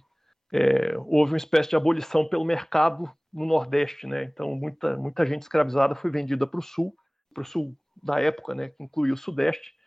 é, houve uma espécie de abolição pelo mercado no Nordeste. Né? Então, muita, muita gente escravizada foi vendida para o Sul, para o Sul da época, né? que incluía o Sudeste,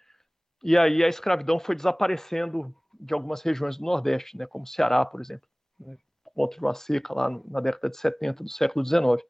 e aí a escravidão foi desaparecendo de algumas regiões do Nordeste, né, como Ceará, por exemplo, né, por conta uma seca lá na década de 70 do século XIX.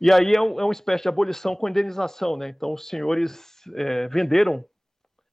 E aí é, um, é uma espécie de abolição com indenização. Né? Então, os senhores é, venderam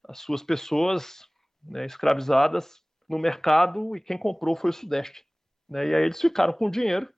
as suas pessoas né, escravizadas no mercado e quem comprou foi o Sudeste. Né? E aí eles ficaram com o dinheiro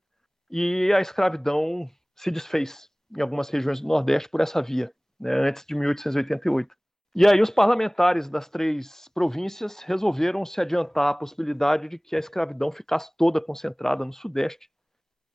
e a escravidão se desfez em algumas regiões do Nordeste por essa via, né, antes de 1888. E aí os parlamentares das três províncias resolveram se adiantar à possibilidade de que a escravidão ficasse toda concentrada no Sudeste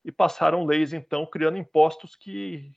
e passaram leis, então, criando impostos que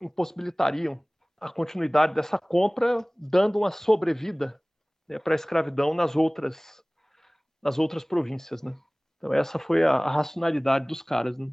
impossibilitariam a continuidade dessa compra, dando uma sobrevida né, para a escravidão nas outras, nas outras províncias. Né? Então, essa foi a, a racionalidade dos caras. Né?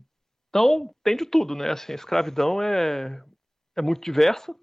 Então, tem de tudo, né? Assim, a escravidão é, é muito diversa,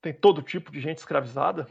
tem todo tipo de gente escravizada.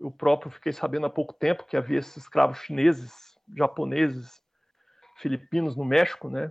Eu próprio fiquei sabendo há pouco tempo que havia esses escravos chineses, japoneses, filipinos no México, né?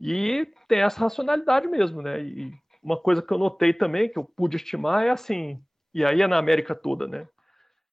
E tem essa racionalidade mesmo, né? E uma coisa que eu notei também, que eu pude estimar, é assim, e aí é na América toda, né?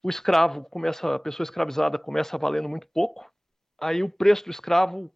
O escravo começa, a pessoa escravizada começa valendo muito pouco, aí o preço do escravo,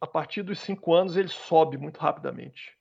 a partir dos cinco anos, ele sobe muito rapidamente.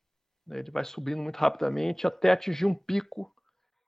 Né? Ele vai subindo muito rapidamente até atingir um pico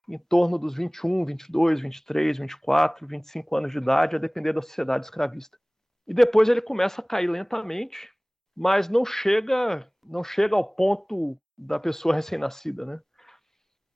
em torno dos 21, 22, 23, 24, 25 anos de idade, a depender da sociedade escravista. E depois ele começa a cair lentamente, mas não chega, não chega ao ponto da pessoa recém-nascida, né?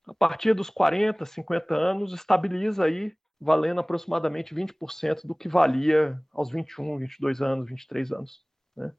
A partir dos 40, 50 anos, estabiliza aí, valendo aproximadamente 20% do que valia aos 21, 22 anos, 23 anos. Né?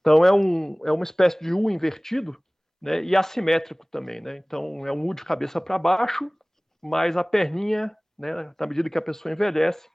Então é, um, é uma espécie de U invertido, né, e assimétrico também, né? Então é um U de cabeça para baixo, mas a perninha, né, à medida que a pessoa envelhece,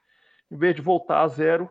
em vez de voltar a zero,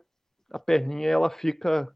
a perninha ela fica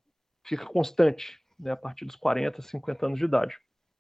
fica constante, né, a partir dos 40, 50 anos de idade.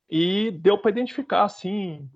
E deu para identificar assim,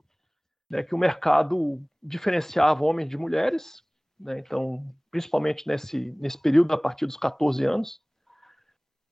né, que o mercado diferenciava homens de mulheres, né, então principalmente nesse nesse período a partir dos 14 anos,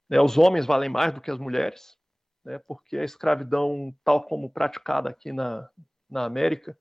né, os homens valem mais do que as mulheres né, porque a escravidão, tal como praticada aqui na, na América,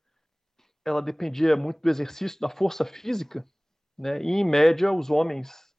ela dependia muito do exercício da força física, né? E em média os homens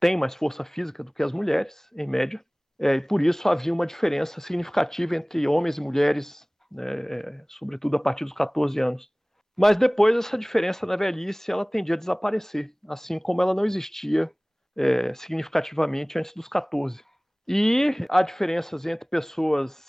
têm mais força física do que as mulheres, em média. É, e por isso havia uma diferença significativa entre homens e mulheres, né, é, sobretudo a partir dos 14 anos. Mas depois essa diferença na velhice ela tendia a desaparecer, assim como ela não existia é, significativamente antes dos 14. E há diferenças entre pessoas,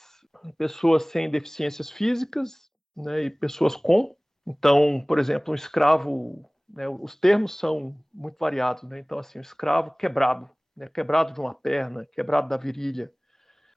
pessoas sem deficiências físicas né, e pessoas com. Então, por exemplo, um escravo, né, os termos são muito variados. Né? Então, assim, um escravo quebrado, né, quebrado de uma perna, quebrado da virilha,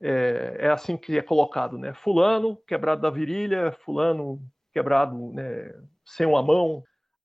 é, é, assim que é colocado, né? Fulano quebrado da virilha, fulano quebrado né, sem uma mão,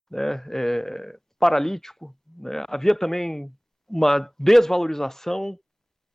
né, é, paralítico. Né? Havia também uma desvalorização,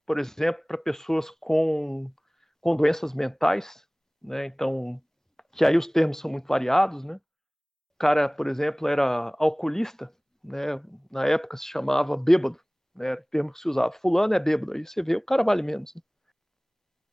por exemplo, para pessoas com, com doenças mentais, né? então, que aí os termos são muito variados. Né? Cara, por exemplo, era alcoolista, né? na época se chamava bêbado, né? era o termo que se usava. Fulano é bêbado, aí você vê, o cara vale menos. Né?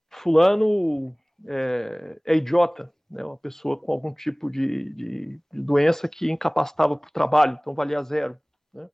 Fulano é, é idiota, né, uma pessoa com algum tipo de, de, de doença que incapacitava para o trabalho, então valia zero. Né?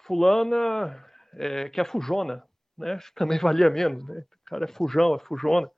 Fulana, é, que é fujona, né, também valia menos. Né? O cara é fujão, é fujona,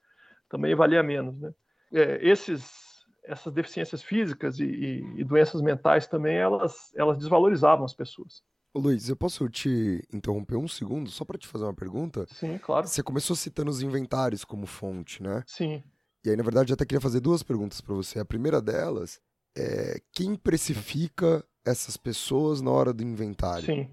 também valia menos. Né? É, esses, essas deficiências físicas e, e, e, doenças mentais também, elas, elas desvalorizavam as pessoas. Ô Luiz, eu posso te interromper um segundo só para te fazer uma pergunta? Sim, claro. Você começou citando os inventários como fonte, né? Sim. E aí, na verdade, eu até queria fazer duas perguntas para você. A primeira delas é quem precifica essas pessoas na hora do inventário? Sim.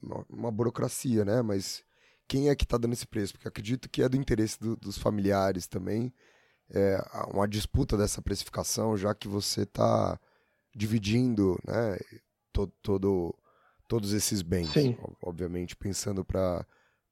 Uma, uma burocracia, né? Mas quem é que está dando esse preço? Porque acredito que é do interesse do, dos familiares também. É, uma disputa dessa precificação, já que você está dividindo né, todo, todo, todos esses bens, Sim. obviamente, pensando para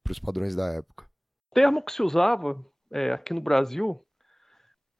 os padrões da época. O termo que se usava é, aqui no Brasil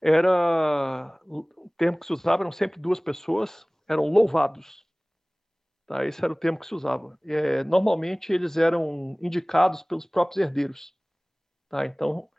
era o termo que se usava eram sempre duas pessoas, eram louvados. Tá? Esse era o termo que se usava. É, normalmente eles eram indicados pelos próprios herdeiros. Tá? Então,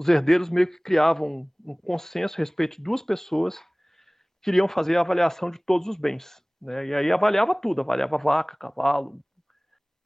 os herdeiros meio que criavam um consenso a respeito de duas pessoas que iriam fazer a avaliação de todos os bens. Né? E aí avaliava tudo, avaliava vaca, cavalo,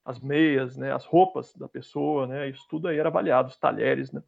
as meias, né? as roupas da pessoa, né? isso tudo aí era avaliado, os talheres. Né?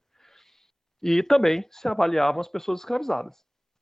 E também se avaliavam as pessoas escravizadas.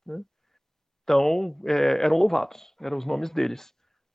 Né? Então, é, eram louvados, eram os nomes deles.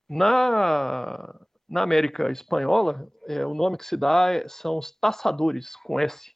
Na, na América Espanhola, é, o nome que se dá é, são os taçadores, com S.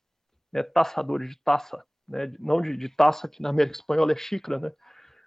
Né? Taçadores de taça. Né? Não de, de, taça, que na América Espanhola é xícara, né?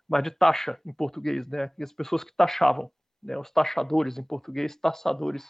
mas de taxa em português. Né? As pessoas que taxavam. Né? Os taxadores em português, taçadores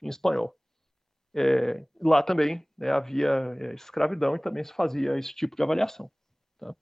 em espanhol. É, lá também né, havia é, escravidão e também se fazia esse tipo de avaliação. Tá?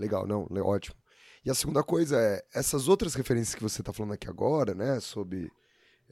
Legal, não, ótimo. E a segunda coisa é, essas outras referências que você está falando aqui agora, né, sobre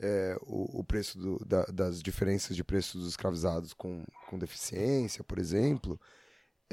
é, o, o, preço do, da, das diferenças de preço dos escravizados com, com deficiência, por exemplo,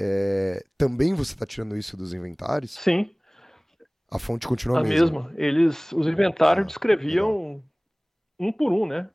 é, também você está tirando isso dos inventários? Sim. A fonte continua a mesma. mesma. Eles, os inventários ah, descreviam um por um, né?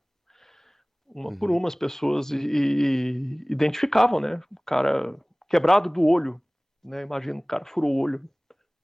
uma uhum. por uma as pessoas e, e, identificavam, né? O cara quebrado do olho, né? Imagina, o cara furou o olho,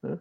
né?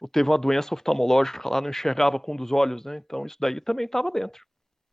Ou teve uma doença oftalmológica lá, não enxergava com um dos olhos, né? Então isso daí também estava dentro.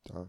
Tá,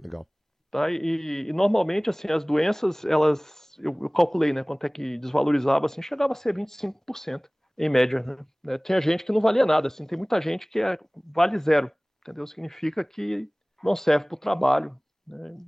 legal. Tá? E, e, normalmente, assim, as doenças, elas, eu, eu, calculei, né? Quanto é que desvalorizava, assim, chegava a ser 25% em média, né? né? Tinha gente que não valia nada, assim, tem muita gente que é, vale zero, entendeu? Significa que não serve para o trabalho, né?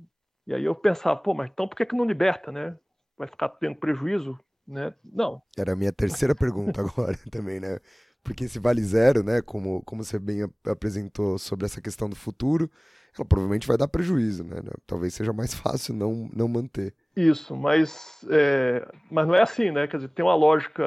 E aí eu pensava, pô, mas então por que, que não liberta, né? Vai ficar tendo prejuízo, né? Não. Era a minha terceira pergunta agora também, né? Porque esse vale zero, né? Como, como você bem apresentou sobre essa questão do futuro, ela provavelmente vai dar prejuízo, né? Talvez seja mais fácil não, não manter. Isso, mas, é, mas não é assim, né? Quer dizer, tem uma lógica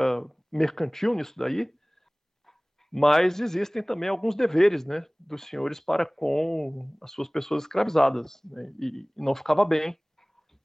mercantil nisso daí, mas existem também alguns deveres né, dos senhores para com as suas pessoas escravizadas. Né, e, e, não ficava bem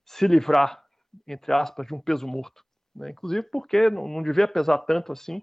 se livrar, entre aspas, de um peso morto. Né, inclusive porque não, não, devia pesar tanto assim,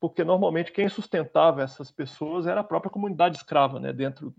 porque normalmente quem sustentava essas pessoas era a própria comunidade escrava, né, dentro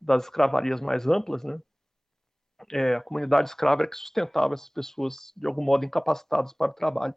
das escravarias mais amplas. Né, é, a comunidade escrava era que sustentava essas pessoas de algum modo incapacitadas para o trabalho.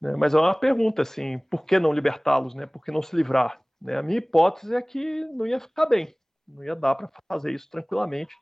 Né? Mas é uma pergunta, assim, por que não libertá-los, né? Por que não se livrar? Né? A minha hipótese é que não ia ficar bem, não ia dar para fazer isso tranquilamente.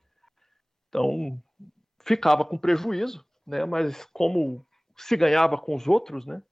Então, ficava com prejuízo, né? Mas como se ganhava com os outros, né?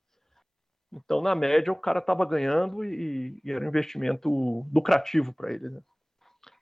Então, na média, o cara estava ganhando e, e, era um investimento lucrativo para ele. Né?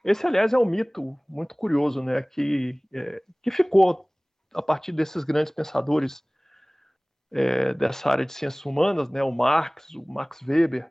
Esse, aliás, é um mito muito curioso, né? Que, é, que ficou a partir desses grandes pensadores é, dessa área de ciências humanas, né? O Marx, o Max Weber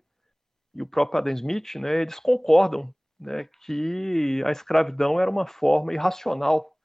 e o próprio Adam Smith, né? Eles concordam, né? Que a escravidão era uma forma irracional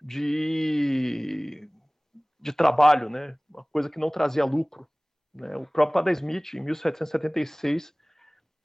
de de trabalho, né? Uma coisa que não trazia lucro né? O próprio Adam Smith, em 1776,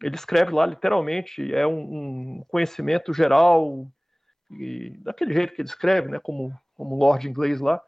ele escreve lá literalmente, é um, um conhecimento geral, e, daquele jeito que ele escreve, né? como, como Lord inglês lá,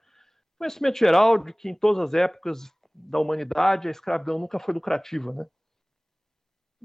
conhecimento geral de que em todas as épocas da humanidade a escravidão nunca foi lucrativa. Né?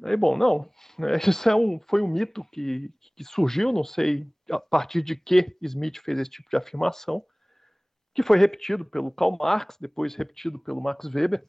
Aí, bom, não, né? isso é um, foi um mito que, que surgiu, não sei a partir de que Smith fez esse tipo de afirmação, que foi repetido pelo Karl Marx, depois repetido pelo Max Weber,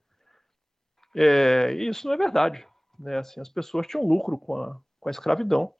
é, e isso não é verdade. Né? Assim, as pessoas tinham lucro com a, com a escravidão.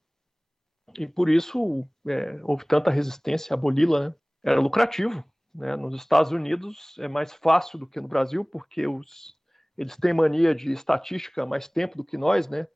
E por isso é, houve tanta resistência a aboli-la. Né? Era lucrativo. Né? Nos Estados Unidos é mais fácil do que no Brasil, porque os, eles têm mania de estatística mais tempo do que nós, né?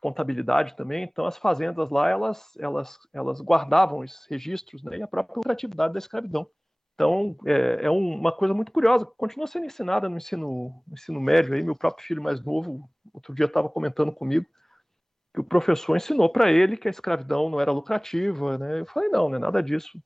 contabilidade também. Então as fazendas lá elas elas elas guardavam esses registros, né? E a própria lucratividade da escravidão. Então, é, é uma coisa muito curiosa, continua sendo ensinada no ensino, no ensino médio. Aí, meu próprio filho mais novo, outro dia estava comentando comigo, que o professor ensinou para ele que a escravidão não era lucrativa. Né? Eu falei, não, não é nada disso.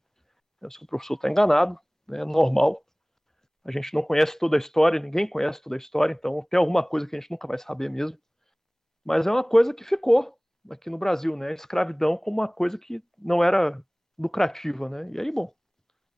O professor está enganado, né? é normal. A gente não conhece toda a história, ninguém conhece toda a história, então tem alguma coisa que a gente nunca vai saber mesmo. Mas é uma coisa que ficou aqui no Brasil, né? A escravidão como uma coisa que não era lucrativa, né? E aí, bom,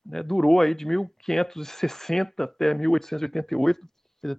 né, durou aí de 1560 até 1888,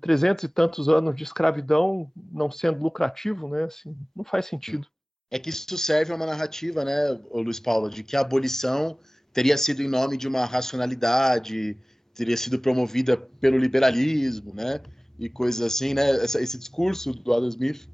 300 e tantos anos de escravidão não sendo lucrativo, né, assim, não faz sentido. É que isso serve a uma narrativa, né, Luiz Paulo, de que a abolição teria sido em nome de uma racionalidade, teria sido promovida pelo liberalismo, né, e coisas assim, né, esse discurso do Adam Smith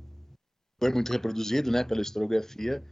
foi muito reproduzido, né, pela historiografia,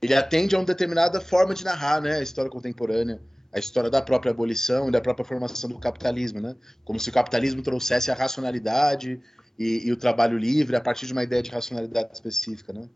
ele atende a uma determinada forma de narrar, né, a história contemporânea, a história da própria abolição e da própria formação do capitalismo, né? Como se o capitalismo trouxesse a racionalidade e, e o trabalho livre a partir de uma ideia de racionalidade específica, né?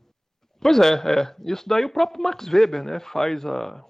Pois é, é. Isso daí o próprio Max Weber, né, faz a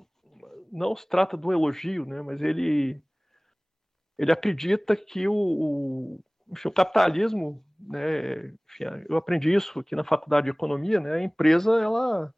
não se trata de um elogio, né, mas ele ele acredita que o, o, enfim, o capitalismo, né, enfim, eu aprendi isso aqui na faculdade de economia, né, a empresa ela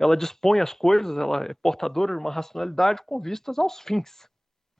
ela dispõe as coisas, ela é portadora de uma racionalidade com vistas aos fins.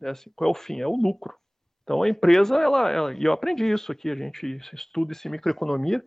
Né? Assim, qual é o fim? É o lucro. Então a empresa, ela, ela, e eu aprendi isso aqui, a gente estuda isso em microeconomia,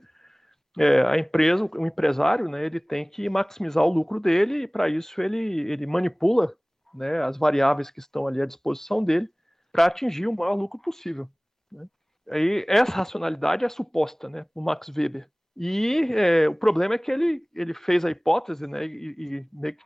é, a empresa, o empresário, né, ele tem que maximizar o lucro dele e para isso ele, ele manipula né, as variáveis que estão ali à disposição dele para atingir o maior lucro possível. Né? Aí essa racionalidade é suposta, né, o Max Weber. E é, o problema é que ele, ele fez a hipótese, né, e, e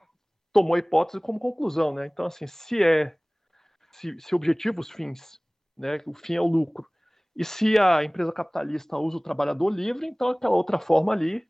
tomou a hipótese como conclusão, né? Então, assim, se é, se, se objetivo os fins, né, o fim é o lucro, e se a empresa capitalista usa o trabalhador livre, então aquela outra forma ali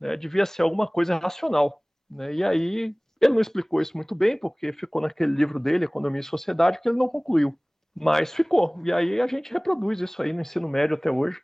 né, devia ser alguma coisa racional, né? E aí ele não explicou isso muito bem, porque ficou naquele livro dele, Economia e Sociedade, que ele não concluiu, mas ficou. E aí a gente reproduz isso aí no ensino médio até hoje.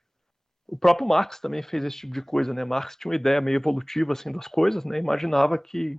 O próprio Marx também fez esse tipo de coisa, né? Marx tinha uma ideia meio evolutiva assim das coisas, né? Imaginava que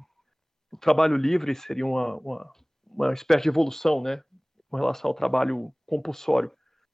o trabalho livre seria uma, uma, uma espécie de evolução, né? Com relação ao trabalho compulsório,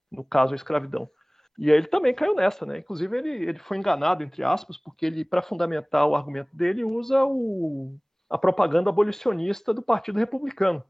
no caso a escravidão. E aí ele também caiu nessa, né? Inclusive ele, ele foi enganado entre aspas, porque ele para fundamentar o argumento dele usa o, a propaganda abolicionista do Partido Republicano,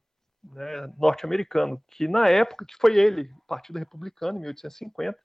né, norte-americano, que na época que foi ele, Partido Republicano, em 1850,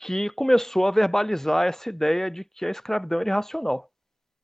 que começou a verbalizar essa ideia de que a escravidão era irracional.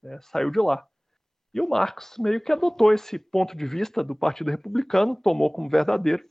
Né? Saiu de lá. E o Marx meio que adotou esse ponto de vista do Partido Republicano, tomou como verdadeiro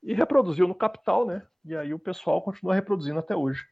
e reproduziu no Capital, né? E aí o pessoal continua reproduzindo até hoje.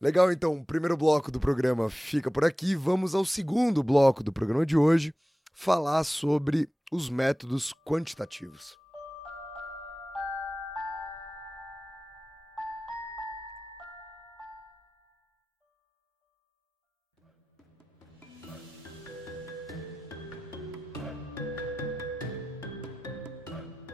Legal, então, o primeiro bloco do programa fica por aqui. Vamos ao segundo bloco do programa de hoje, falar sobre os métodos quantitativos.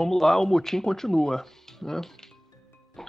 Vamos lá, o motim continua. Né?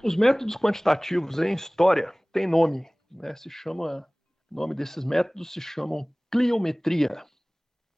Os métodos quantitativos em história têm nome, né? Se chama, o nome desses métodos se chamam cliometria.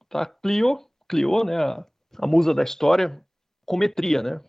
Tá? Clio, Clio, né? A, a musa da história, cometria, né?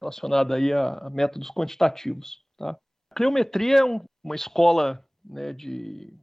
Relacionada aí a, a métodos quantitativos. Tá? A cliometria é um, uma escola né, de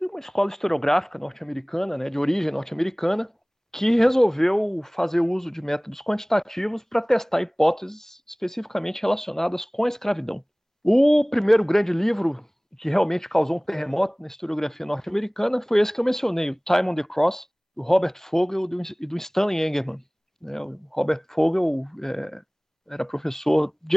uma escola historiográfica norte-americana, né, de origem norte-americana, que resolveu fazer uso de métodos quantitativos para testar hipóteses especificamente relacionadas com a escravidão. O primeiro grande livro que realmente causou um terremoto na historiografia norte-americana foi esse que eu mencionei, o Time on the Cross, do Robert Fogel e do Stanley Engerman. Né? O Robert Fogel é, era professor de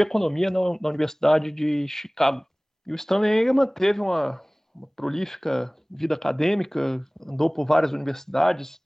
economia na, Universidade de Chicago. E o Stanley Engerman teve uma, uma prolífica vida acadêmica, andou por várias universidades,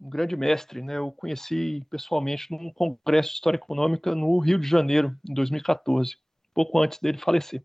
um grande mestre, né? Eu conheci pessoalmente num congresso de história econômica no Rio de Janeiro, em 2014, pouco antes dele falecer.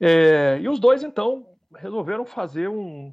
É, e os dois então resolveram fazer um,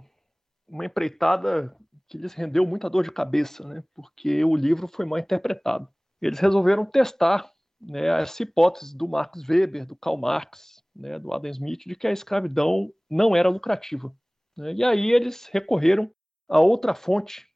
uma empreitada que lhes rendeu muita dor de cabeça, né? Porque o livro foi mal interpretado. Eles resolveram testar né, essa hipótese do Max Weber, do Karl Marx, né, do Adam Smith, de que a escravidão não era lucrativa. Né? E aí eles recorreram a outra fonte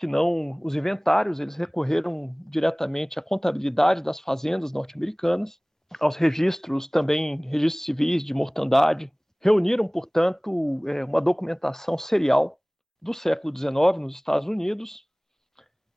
que não os inventários, eles recorreram diretamente à contabilidade das fazendas norte-americanas, aos registros também, registros civis de mortandade, reuniram, portanto, é, uma documentação serial do século XIX nos Estados Unidos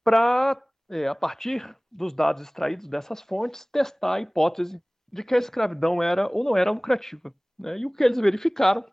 para, é, a partir dos dados extraídos dessas fontes, testar a hipótese de que a escravidão era ou não era lucrativa. Né? E o que eles verificaram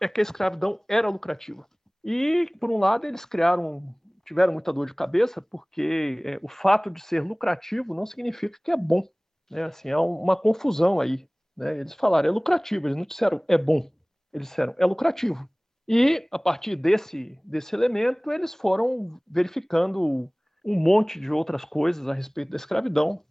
é que a escravidão era lucrativa. E, por um lado, eles criaram tiveram muita dor de cabeça, porque é, o fato de ser lucrativo não significa que é bom. Né? Assim, é uma confusão aí. Né? Eles falaram é lucrativo, eles não disseram é bom, eles disseram é lucrativo. E a partir desse, desse elemento, eles foram verificando um monte de outras coisas a respeito da escravidão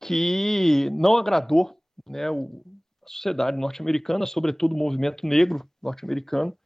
que não agradou né, o, a sociedade norte-americana, sobretudo o movimento negro norte-americano,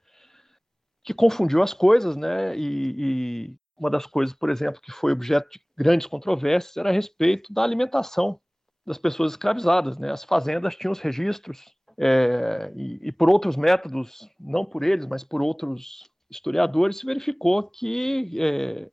que confundiu as coisas, né? E, e, uma das coisas, por exemplo, que foi objeto de grandes controvérsias era a respeito da alimentação das pessoas escravizadas, né? As fazendas tinham os registros é, e, e, por outros métodos, não por eles, mas por outros historiadores, se verificou que é,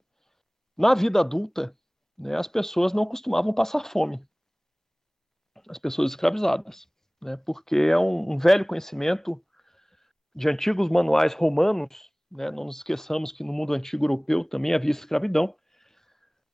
na vida adulta né, as pessoas não costumavam passar fome, as pessoas escravizadas, né? Porque é um, um velho conhecimento de antigos manuais romanos, né, não nos esqueçamos que no mundo antigo europeu também havia escravidão.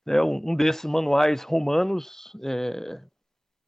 Né, um, desses manuais romanos, é,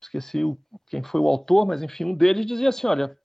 esqueci o, quem foi o autor, mas enfim, um deles dizia assim: olha,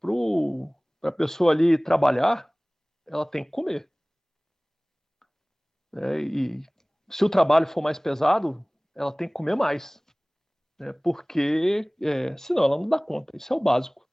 para a pessoa ali trabalhar, ela tem que comer. É, e se o trabalho for mais pesado, ela tem que comer mais, né, porque é, senão ela não dá conta. Isso é o básico.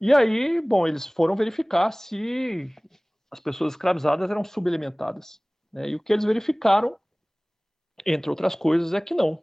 E aí, bom, eles foram verificar se as pessoas escravizadas eram subalimentadas. Né? E o que eles verificaram, entre outras coisas, é que não.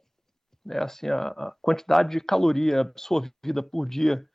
Né? Assim, a, a, quantidade de caloria absorvida por dia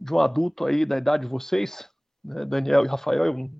de um adulto aí da idade de vocês, né? Daniel e Rafael, eu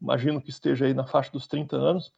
imagino que esteja aí na faixa dos 30 anos,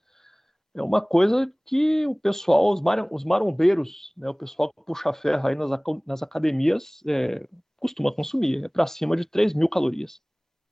é uma coisa que o pessoal, os, mar, os marombeiros, né? o pessoal que puxa ferro aí nas, nas academias, é, costuma consumir, é para cima de 3 mil calorias.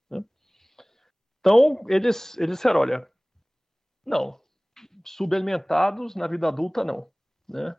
Né? Então, eles, eles disseram, olha, não, subalimentados na vida adulta, não. Né?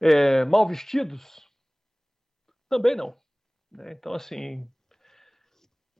É, mal vestidos? Também não. Né? Então, assim,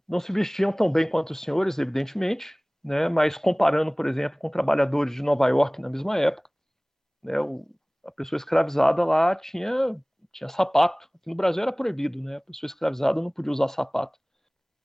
não se vestiam tão bem quanto os senhores, evidentemente, né? mas comparando, por exemplo, com trabalhadores de Nova York na mesma época, né? o, a pessoa escravizada lá tinha tinha sapato. Aqui no Brasil era proibido, né? A pessoa escravizada não podia usar sapato.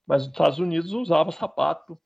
Mas nos Estados Unidos usava sapato,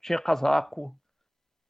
tinha casaco.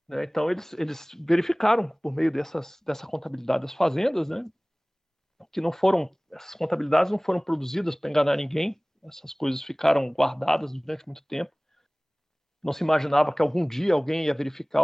Né? Então eles, eles verificaram por meio dessas, dessa contabilidade das fazendas, né? Que não foram essas contabilidades não foram produzidas para enganar ninguém. Essas coisas ficaram guardadas durante muito tempo. Não se imaginava que algum dia alguém ia verificar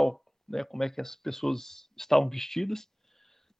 né, como é que as pessoas estavam vestidas.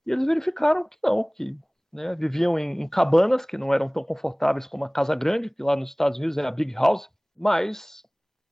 E eles verificaram que não, que né, viviam em, em, cabanas que não eram tão confortáveis como a Casa Grande, que lá nos Estados Unidos é a Big House, mas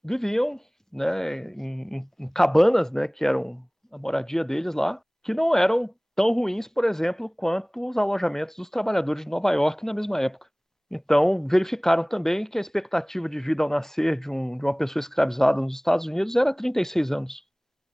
viviam né, em, em, cabanas, né, que eram a moradia deles lá, que não eram tão ruins, por exemplo, quanto os alojamentos dos trabalhadores de Nova York na mesma época. Então, verificaram também que a expectativa de vida ao nascer de, um, de uma pessoa escravizada nos Estados Unidos era 36 anos,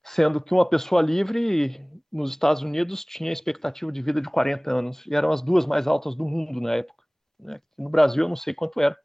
sendo que uma pessoa livre nos Estados Unidos tinha expectativa de vida de 40 anos, e eram as duas mais altas do mundo na época. Né? No Brasil, eu não sei quanto era.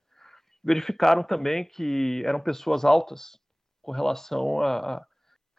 Verificaram também que eram pessoas altas com relação à,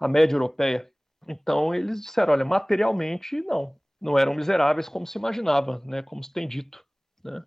à média europeia. Então, eles disseram: olha, materialmente, não, não eram miseráveis como se imaginava, né? como se tem dito. Né?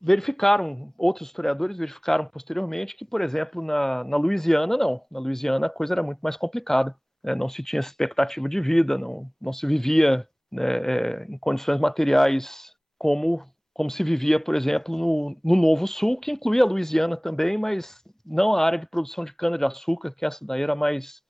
verificaram, outros historiadores verificaram posteriormente que, por exemplo, na, na Louisiana, não. Na Louisiana a coisa era muito mais complicada. Né? Não se tinha expectativa de vida, não, não se vivia né, é, em condições materiais como, como se vivia, por exemplo, no, no Novo Sul, que incluía a Louisiana também, mas não a área de produção de cana-de-açúcar, que essa daí era mais,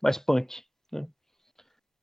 mais punk. Né?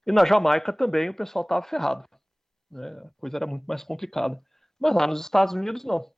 E na Jamaica também o pessoal estava ferrado. Né? A coisa era muito mais complicada. Mas lá nos Estados Unidos, não.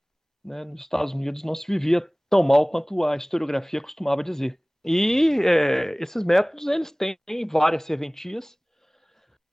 Né? Nos Estados Unidos não se vivia tão mal quanto a historiografia costumava dizer. E é, esses métodos eles têm várias serventias.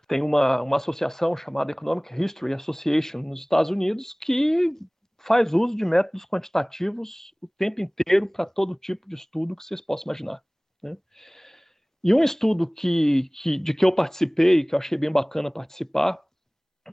Tem uma, uma associação chamada Economic History Association nos Estados Unidos que faz uso de métodos quantitativos o tempo inteiro para todo tipo de estudo que vocês possam imaginar. Né? E um estudo que, que, de que eu participei, que eu achei bem bacana participar,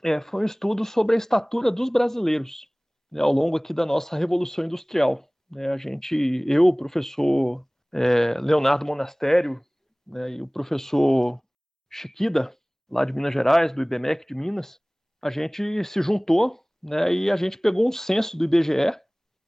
é, foi um estudo sobre a estatura dos brasileiros né, ao longo aqui da nossa revolução industrial. Né, a gente, eu, o professor é, Leonardo Monastério né, e o professor Chiquida, lá de Minas Gerais, do IBMEC de Minas, a gente se juntou né, e a gente pegou um censo do IBGE,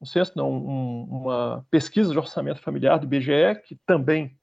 um censo não, um, uma pesquisa de orçamento familiar do IBGE, que também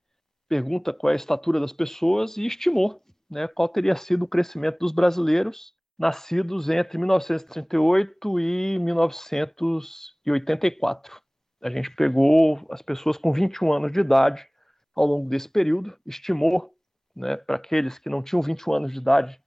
pergunta qual é a estatura das pessoas e estimou né, qual teria sido o crescimento dos brasileiros nascidos entre 1938 e 1984. A gente pegou as pessoas com 21 anos de idade ao longo desse período, estimou, né, para aqueles que não tinham 21 anos de idade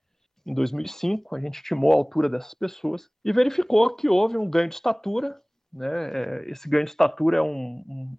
em 2005, a gente estimou a altura dessas pessoas e verificou que houve um ganho de estatura. Né, é, esse ganho de estatura é um, um,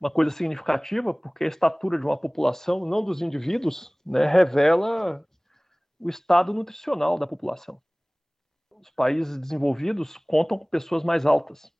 uma coisa significativa, porque a estatura de uma população, não dos indivíduos, né, revela o estado nutricional da população. Os países desenvolvidos contam com pessoas mais altas,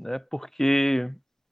né, porque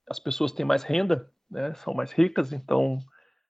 as pessoas têm mais renda, né, são mais ricas, então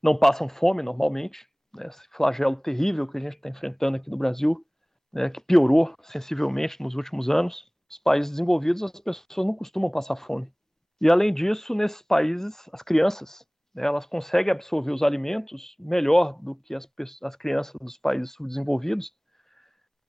não passam fome normalmente. Né, esse flagelo terrível que a gente está enfrentando aqui no Brasil, né, que piorou sensivelmente nos últimos anos. Os países desenvolvidos, as pessoas não costumam passar fome. E além disso, nesses países, as crianças né, elas conseguem absorver os alimentos melhor do que as, as crianças dos países subdesenvolvidos,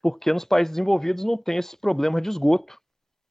porque nos países desenvolvidos não tem esse problema de esgoto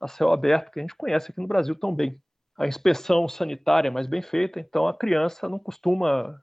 a céu aberto que a gente conhece aqui no Brasil tão bem. A inspeção sanitária é mais bem feita, então a criança não costuma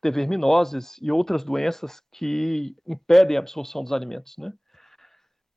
ter verminoses e outras doenças que impedem a absorção dos alimentos, né?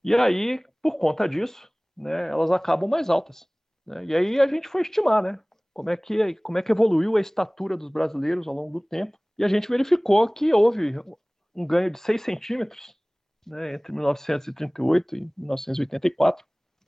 E aí, por conta disso, né, elas acabam mais altas. Né? E aí a gente foi estimar, né? como é que como é que evoluiu a estatura dos brasileiros ao longo do tempo e a gente verificou que houve um ganho de 6 centímetros né, entre 1938 e 1984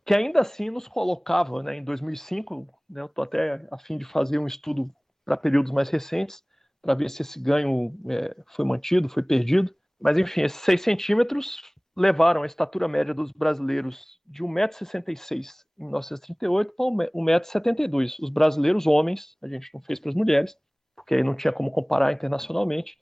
que ainda assim nos colocava né, em 2005 né, eu estou até a fim de fazer um estudo para períodos mais recentes para ver se esse ganho é, foi mantido foi perdido mas enfim esses 6 centímetros levaram a estatura média dos brasileiros de 1,66m em 1938 para 1,72m. Os brasileiros homens, a gente não fez para as mulheres, porque aí não tinha como comparar internacionalmente.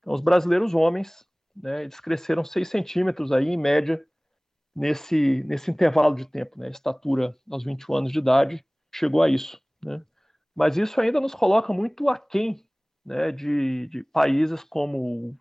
Então, os brasileiros homens, né, eles cresceram 6 centímetros aí, em média, nesse, nesse intervalo de tempo. Né? Estatura aos 21 anos de idade chegou a isso. Né? Mas isso ainda nos coloca muito aquém né, de, de países como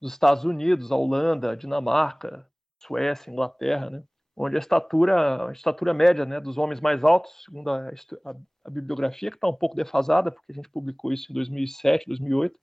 dos Estados Unidos, a Holanda, a Dinamarca, Suécia, Inglaterra, né? onde a estatura, a estatura média né, dos homens mais altos, segundo a, a, a bibliografia, que está um pouco defasada, porque a gente publicou isso em 2007, 2008,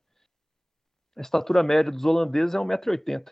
a estatura média dos holandeses é 1,80m,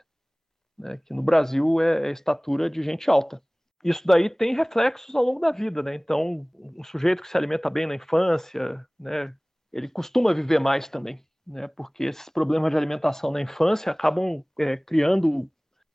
né, que no Brasil é, é estatura de gente alta. Isso daí tem reflexos ao longo da vida, né? Então, um sujeito que se alimenta bem na infância, né, ele costuma viver mais também né, porque esses problemas de alimentação na infância acabam é, criando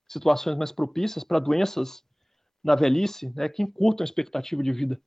situações mais propícias para doenças na velhice, né, que encurtam a expectativa de vida.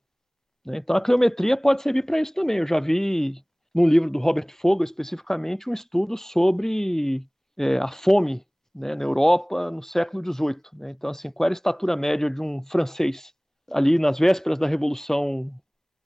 Né? Então, a cliometria pode servir para isso também. Eu já vi no livro do Robert Fogel, especificamente, um estudo sobre é, a fome né, na Europa no século XVIII. Né? Então, assim, qual era a estatura média de um francês ali nas vésperas da Revolução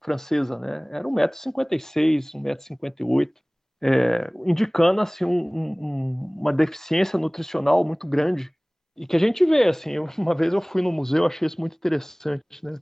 Francesa? Né? Era 1,56m, 1,58m, é, indicando assim, um, um, uma deficiência nutricional muito grande e que a gente vê, assim, uma vez eu fui no museu, achei isso muito interessante, né?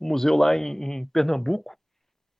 Um museu lá em, em Pernambuco,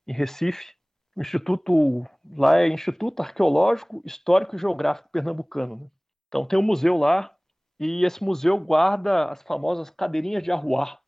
em Recife, o instituto lá é Instituto Arqueológico, Histórico e Geográfico Pernambucano. Né? Então tem um museu lá e esse museu guarda as famosas cadeirinhas de arruar,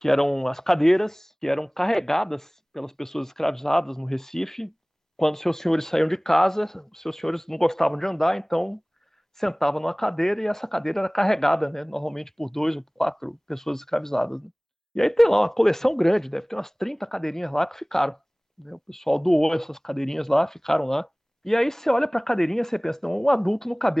que eram as cadeiras que eram carregadas pelas pessoas escravizadas no Recife. Quando seus senhores saíam de casa, seus senhores não gostavam de andar, então sentavam numa cadeira e essa cadeira era carregada, né, normalmente por dois ou quatro pessoas escravizadas. Né? E aí tem lá uma coleção grande, deve ter umas 30 cadeirinhas lá que ficaram. Né? O pessoal doou essas cadeirinhas lá, ficaram lá. E aí você olha para a cadeirinha e você pensa, não, um adulto não cabe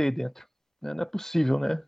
aí dentro. Né? Não é possível, né?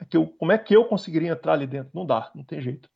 É eu, como é que eu conseguiria entrar ali dentro? Não dá, não tem jeito.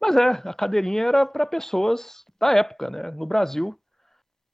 Mas é, a cadeirinha era para pessoas da época, né? No Brasil,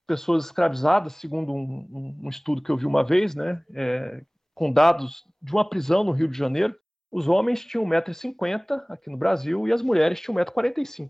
pessoas escravizadas, segundo um, um, estudo que eu vi uma vez, né? É, com dados de uma prisão no Rio de Janeiro, os homens tinham 1,50m aqui no Brasil e as mulheres tinham 1,45m,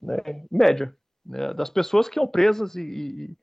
né? Média né, das pessoas que iam presas e, e,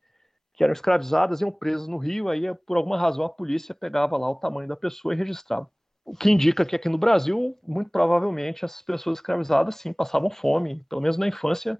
que eram escravizadas iam presas no Rio, aí por alguma razão a polícia pegava lá o tamanho da pessoa e registrava. O que indica que aqui no Brasil, muito provavelmente, essas pessoas escravizadas sim passavam fome, pelo menos na infância,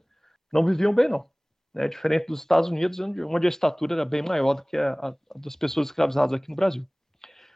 não viviam bem não. Né? Diferente dos Estados Unidos, onde, a estatura era bem maior do que a, a, das pessoas escravizadas aqui no Brasil.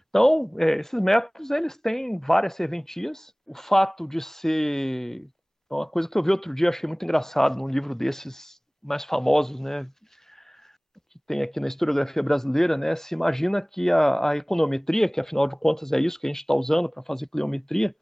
Então, é, esses métodos eles têm várias serventias. O fato de ser então, uma coisa que eu vi outro dia, achei muito engraçado, num livro desses mais famosos, né, tem aqui na historiografia brasileira, né, se imagina que a, a econometria, que afinal de contas é isso que a gente está usando para fazer cliometria,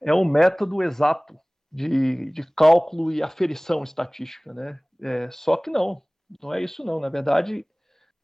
é um método exato de, de cálculo e aferição estatística, né? É, só que não, não é isso não. Na verdade,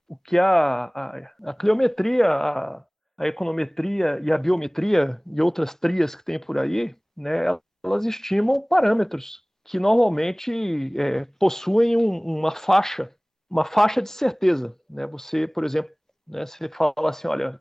o que a, a, a cliometria, a, a econometria e a biometria e outras trias que tem por aí, né, elas estimam parâmetros que normalmente é, possuem um, uma faixa, uma faixa de certeza. Né? Você, por exemplo, né, você fala assim, olha,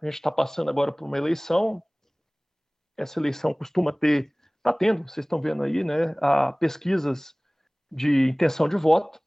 a gente está passando agora por uma eleição, essa eleição costuma ter, está tendo, vocês estão vendo aí, né, a pesquisas de intenção de voto,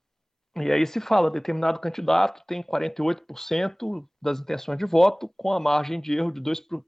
e aí se fala, determinado candidato tem 48% das intenções de voto, com a margem de erro de 2%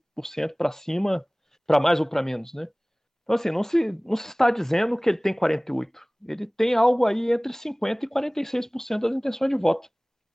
para cima, para mais ou para menos, né? Então, assim, não se, não se está dizendo que ele tem 48. Ele tem algo aí entre 50% e 46% das intenções de voto.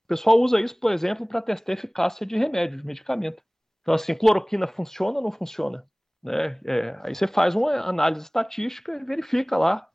O pessoal usa isso, por exemplo, para testar a eficácia de remédio, de medicamento. Então, assim, cloroquina funciona ou não funciona? Né? É, aí você faz uma análise estatística e verifica lá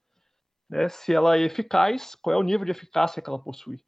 né, se ela é eficaz, qual é o nível de eficácia que ela possui.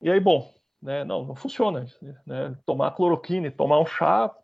E aí, bom, né, não, não funciona. Né? Tomar cloroquina e tomar um chá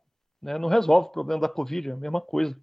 né, não resolve o problema da Covid, é a mesma coisa.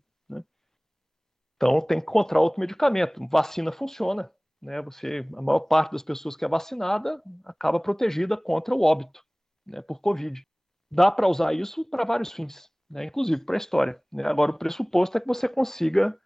Então tem que encontrar outro medicamento. Vacina funciona, né? Você, a maior parte das pessoas que é vacinada acaba protegida contra o óbito, né, por Covid. Dá para usar isso para vários fins, né, inclusive para a história. Né? Agora o pressuposto é que você consiga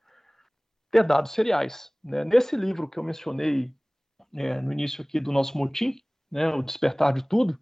ter dados seriais. Né? Nesse livro que eu mencionei é, no início aqui do nosso motim, né, o Despertar de Tudo,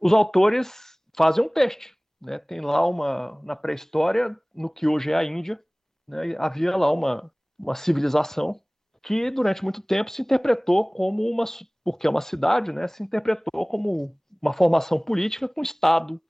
os autores fazem um teste. Né? Tem lá uma na pré-história, no que hoje é a Índia, né, havia lá uma, uma civilização que durante muito tempo se interpretou como uma, porque é uma cidade, né, se interpretou como uma formação política com Estado,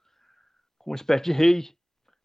com uma espécie de rei.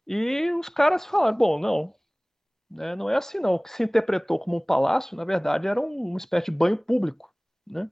E os caras falaram, bom, não, né, não é assim não. O que se interpretou como um palácio, na verdade, era um, uma espécie de banho público, né?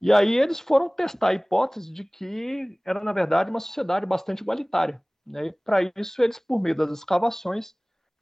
E aí eles foram testar a hipótese de que era, na verdade, uma sociedade bastante igualitária. Né? E para isso, eles, por meio das escavações,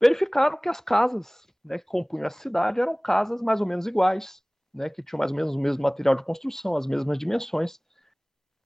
verificaram que as casas né, que compunham a cidade eram casas mais ou menos iguais, né, que tinham mais ou menos o mesmo material de construção, as mesmas dimensões.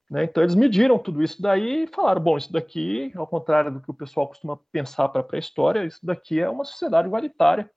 Né? Então eles mediram tudo isso daí e falaram: bom, isso daqui, ao contrário do que o pessoal costuma pensar para a pré-história, isso daqui é uma sociedade igualitária.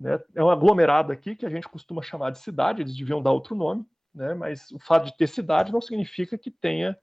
Né? É um aglomerado aqui que a gente costuma chamar de cidade, eles deviam dar outro nome, né? mas o fato de ter cidade não significa que tenha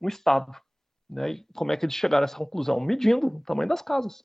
um Estado. Né? E como é que eles chegaram a essa conclusão? Medindo o tamanho das casas.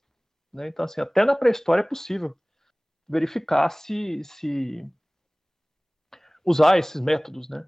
Né? Então, assim, até na pré-história é possível verificar se, se usar esses métodos. Né?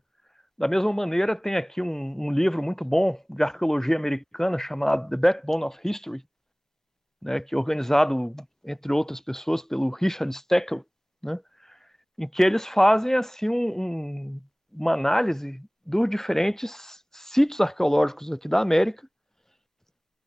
Da mesma maneira, tem aqui um, um, livro muito bom de arqueologia americana chamado The Backbone of History, né, que é organizado, entre outras pessoas, pelo Richard Steckel, né, em que eles fazem assim um, um, uma análise dos diferentes sítios arqueológicos aqui da América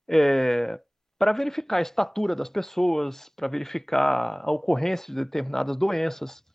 é, para verificar a estatura das pessoas, para verificar a ocorrência de determinadas doenças,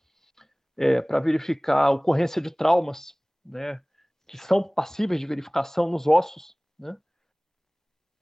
é, para verificar a ocorrência de traumas, né, que são passíveis de verificação nos ossos, né,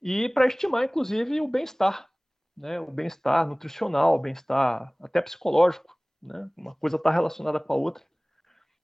e para estimar, inclusive, o bem-estar, né, o bem-estar nutricional, o bem-estar até psicológico, né, uma coisa está relacionada com a outra,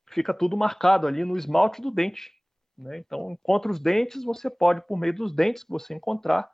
fica tudo marcado ali no esmalte do dente. Né? Então, encontra os dentes, você pode, por meio dos dentes que você encontrar,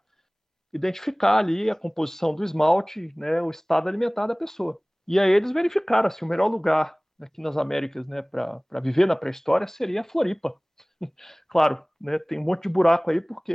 identificar ali a composição do esmalte, né, o estado alimentar da pessoa. E aí eles verificaram assim, o melhor lugar aqui nas Américas né, para viver na pré-história seria a Floripa. claro, né, tem um monte de buraco aí porque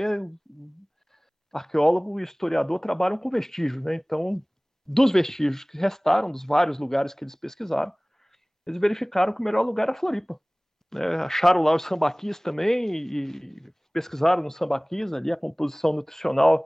arqueólogo e historiador trabalham com vestígios. Né? Então, dos vestígios que restaram, dos vários lugares que eles pesquisaram, eles verificaram que o melhor lugar era Floripa. Né? Acharam lá os sambaquis também e pesquisaram nos sambaquis ali a composição nutricional,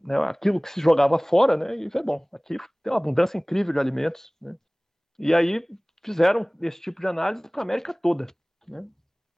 né? aquilo que se jogava fora, né? e foi bom, aqui tem uma abundância incrível de alimentos. Né? E aí fizeram esse tipo de análise para a América toda. Né?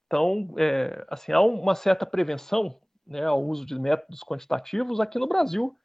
Então, é, assim, há uma certa prevenção né, ao uso de métodos quantitativos aqui no Brasil,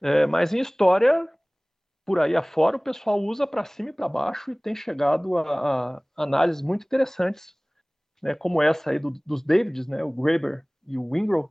é, mas em história por aí afora o pessoal usa para cima e para baixo e tem chegado a, a, análises muito interessantes, né, como essa aí do, dos Davids, né, o Graeber e o Wingrove,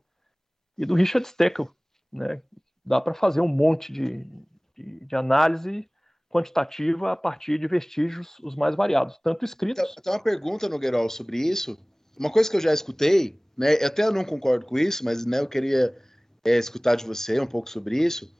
e do Richard Steckel. Né, dá para fazer um monte de, de, de, análise quantitativa a partir de vestígios os mais variados, tanto escritos... Tem, tem uma pergunta, Nogueirol, sobre isso. Uma coisa que eu já escutei, né, até eu não concordo com isso, mas né, eu queria é, escutar de você um pouco sobre isso,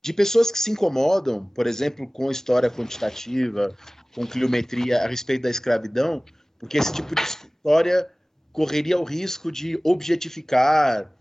de pessoas que se incomodam, por exemplo, com história quantitativa, com cliometria a respeito da escravidão, porque esse tipo de história correria o risco de objetificar,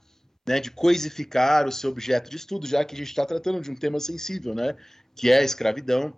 né, de coisificar o seu objeto de estudo, já que a gente está tratando de um tema sensível, né, que é a escravidão,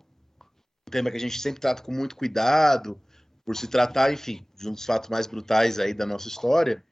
um tema que a gente sempre trata com muito cuidado, por se tratar, enfim, de um dos fatos mais brutais aí da nossa história.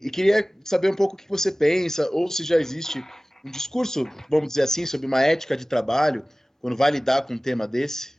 E queria saber um pouco o que você pensa, ou se já existe um discurso, vamos dizer assim, sobre uma ética de trabalho, quando vai lidar com um tema desse?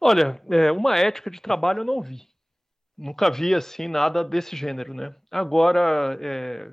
Olha, é, uma ética de trabalho eu não vi. Nunca vi assim nada desse gênero, né? Agora, é,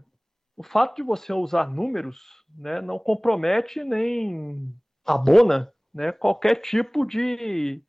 o fato de você usar números, né, não compromete nem abona, né, qualquer tipo de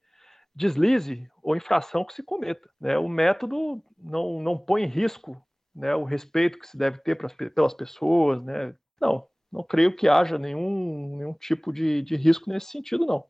deslize ou infração que se cometa. Né? O método não, não põe em risco né, o respeito que se deve ter pras, pelas pessoas, né, não, não creio que haja nenhum, nenhum tipo de, de risco nesse sentido, não.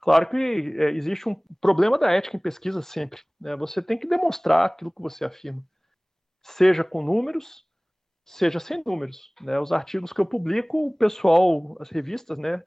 Claro que é, existe um problema da ética em pesquisa sempre. Né? Você tem que demonstrar aquilo que você afirma, seja com números, seja sem números. Né? Os artigos que eu publico, o pessoal, as revistas, né,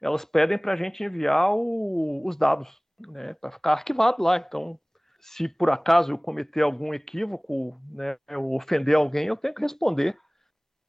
elas pedem para a gente enviar o, os dados, né, para ficar arquivado lá. Então, se por acaso eu cometer algum equívoco, né, ou ofender alguém, eu tenho que responder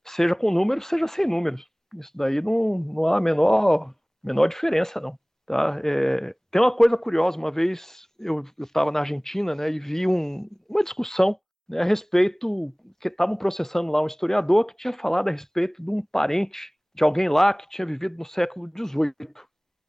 seja com números, seja sem números. Isso daí não, não há a menor, menor diferença, não. Tá? É, tem uma coisa curiosa, uma vez eu estava na Argentina né, e vi um, uma discussão né, a respeito, que estavam processando lá um historiador que tinha falado a respeito de um parente de alguém lá que tinha vivido no século XVIII.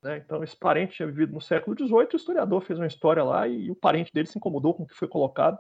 Né? Então, esse parente tinha vivido no século XVIII, o historiador fez uma história lá e, e o parente dele se incomodou com o que foi colocado.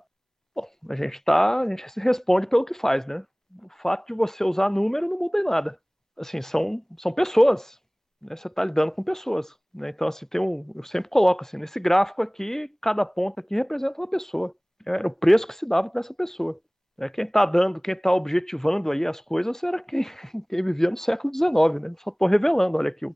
Bom, a gente tá, a gente se responde pelo que faz, né? o fato de você usar número não muda em nada. Assim, são, são pessoas. Né? Você está lidando com pessoas. Né? Então, assim, tem um, eu sempre coloco assim, nesse gráfico aqui, cada ponto aqui representa uma pessoa. Era o preço que se dava para essa pessoa. É, quem está dando, quem está objetivando aí as coisas era quem, quem vivia no século XIX, né? Só estou revelando, olha aqui o,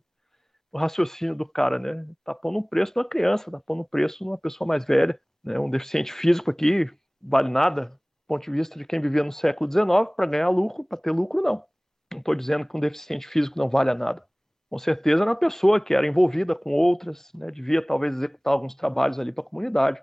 o, raciocínio do cara, né? Está pondo um preço numa criança, está pondo um preço numa pessoa mais velha, né? Um deficiente físico aqui vale nada, ponto de vista de quem vivia no século XIX, para ganhar lucro, para ter lucro, não. Não estou dizendo que um deficiente físico não vale a nada. Com certeza era uma pessoa que era envolvida com outras, né, devia talvez executar alguns trabalhos ali para a comunidade.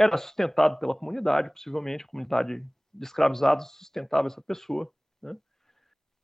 Era sustentado pela comunidade, possivelmente, a comunidade de escravizados sustentava essa pessoa. Né?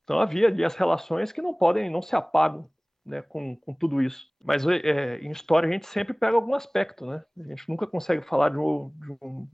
Então havia ali as relações que não podem, não se apagam né, com, com tudo isso. Mas é, em história a gente sempre pega algum aspecto, né? A gente nunca consegue falar de, um, de, um,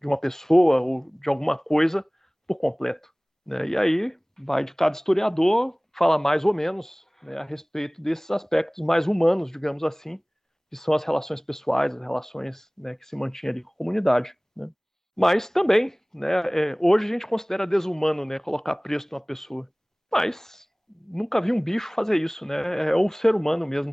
de uma pessoa ou de alguma coisa por completo. Né? E aí vai de cada historiador falar mais ou menos né, a respeito desses aspectos mais humanos, digamos assim, que são as relações pessoais, as relações né, que se mantinham ali com a comunidade. Né? Mas também, né, é, hoje a gente considera desumano né, colocar preço numa pessoa. Mas nunca vi um bicho fazer isso, né? É o ser humano mesmo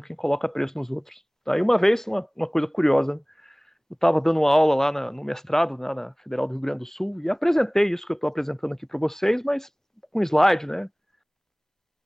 quem coloca preço nos outros. Tá? E uma vez, uma, uma coisa curiosa, né? eu estava dando uma aula lá na, no mestrado, né, na Federal do Rio Grande do Sul, e apresentei isso que eu estou apresentando aqui para vocês, mas com slide, né?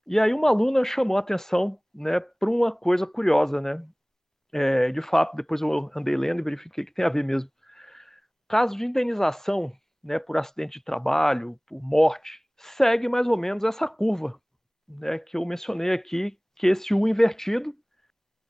E aí uma aluna chamou a atenção né, para uma coisa curiosa, né? É, de fato, depois eu andei lendo e verifiquei que tem a ver mesmo. Caso de indenização né, por acidente de trabalho, por morte, segue mais ou menos essa curva né, que eu mencionei aqui, que esse U invertido,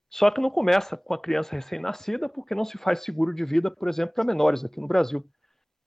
só que não começa com a criança recém-nascida, porque não se faz seguro de vida, por exemplo, para menores aqui no Brasil.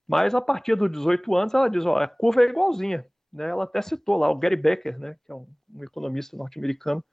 Mas a partir dos 18 anos, ela diz: ó, a curva é igualzinha. Né? Ela até citou lá o Gary Becker, né, que é um, um economista norte-americano,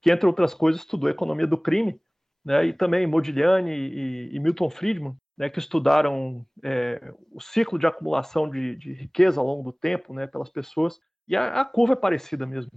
que, entre outras coisas, estudou economia do crime, né, e também Modigliani e, e Milton Friedman, né, que estudaram é, o ciclo de acumulação de, de, riqueza ao longo do tempo né, pelas pessoas. E a, a curva é parecida mesmo.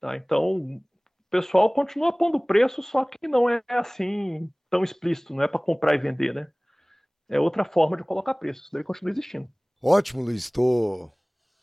Tá? Então, o pessoal continua pondo preço, só que não é assim tão explícito, não é para comprar e vender, né? É outra forma de colocar preço. Isso daí continua existindo. Ótimo, Luiz. Estou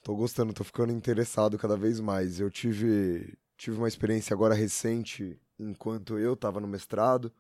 tô, tô gostando, tô ficando interessado cada vez mais. Eu tive, tive uma experiência agora recente, enquanto eu estava no mestrado,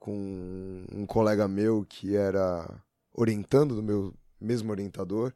com um colega meu que era orientando do meu mesmo orientador,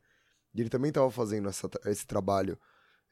e ele também estava fazendo essa, esse trabalho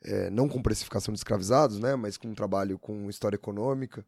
é, não com precificação de escravizados, né, mas com um trabalho com história econômica.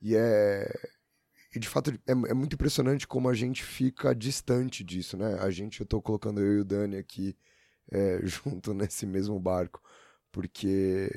E é. E de fato é, é muito impressionante como a gente fica distante disso, né? A gente, eu estou colocando eu e o Dani aqui é, junto nesse mesmo barco, porque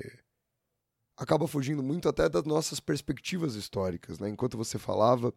acaba fugindo muito até das nossas perspectivas históricas, né? Enquanto você falava,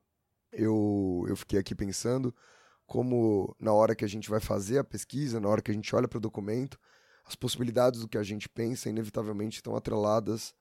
eu, eu fiquei aqui pensando como na hora que a gente vai fazer a pesquisa, na hora que a gente olha para o documento, as possibilidades do que a gente pensa inevitavelmente estão atreladas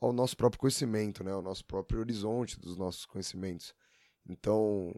ao nosso próprio conhecimento, né? ao nosso próprio horizonte dos nossos conhecimentos. Então,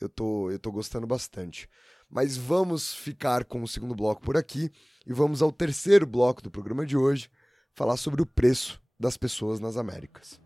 eu tô, eu tô gostando bastante. Mas vamos ficar com o segundo bloco por aqui e vamos ao terceiro bloco do programa de hoje, falar sobre o preço das pessoas nas Américas.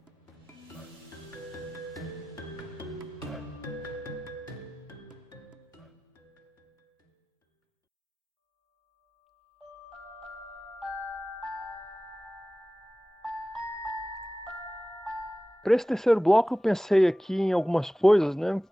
Para esse terceiro bloco, eu pensei aqui em algumas coisas, né?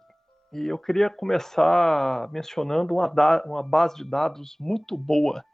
E eu queria começar mencionando uma, uma base de dados muito boa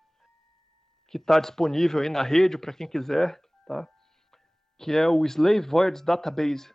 que está disponível aí na rede para quem quiser, tá? Que é o Slave Voids Database.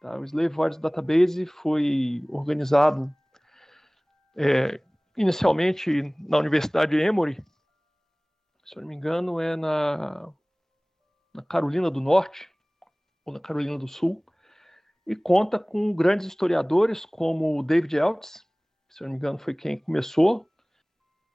Tá? O Slave Voids Database foi organizado é, inicialmente na Universidade Emory, se eu não me engano, é na, na Carolina do Norte, ou na Carolina do Sul, e conta com grandes historiadores como o David Eltz, se não me engano foi quem começou,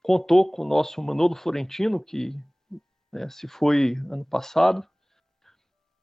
contou com o nosso Manolo Florentino, que né, se foi ano passado,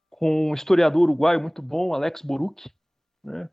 com um historiador uruguaio muito bom, Alex Boruc, né,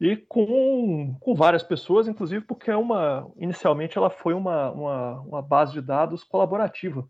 e com, com várias pessoas, inclusive porque é uma, inicialmente ela foi uma, uma, uma base de dados colaborativa.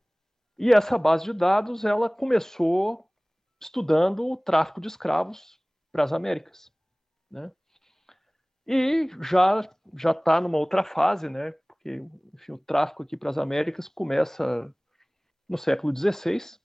E essa base de dados ela começou estudando o tráfico de escravos para as Américas, né? E já já está numa outra fase, né? Porque enfim, o tráfico aqui para as Américas começa no século XVI,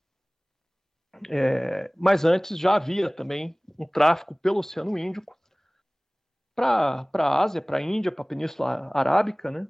é, mas antes já havia também um tráfico pelo Oceano Índico para a Ásia, para a Índia, para a Península Arábica, né?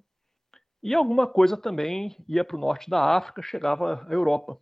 E alguma coisa também ia para o norte da África, chegava à Europa.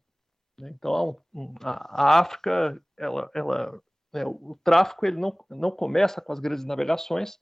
Né? Então, a, África, ela, ela, né, o tráfico ele não, não começa com as grandes navegações.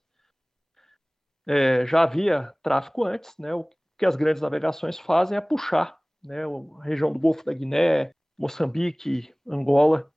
É, já havia tráfico antes, né? o que as grandes navegações fazem é puxar né, a região do Golfo da Guiné, Moçambique, Angola,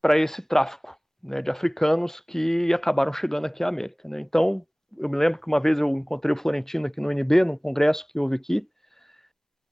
para esse tráfico né, de africanos que acabaram chegando aqui à América. Né? Então, eu me lembro que uma vez eu encontrei o Florentino aqui no UNB, num congresso que houve aqui,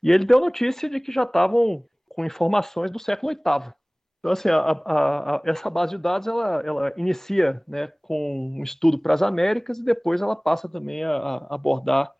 e ele deu notícia de que já estavam com informações do século VIII Então, assim, a, a, a, essa base de dados ela, ela inicia né, com um estudo para as Américas e depois ela passa também a, abordar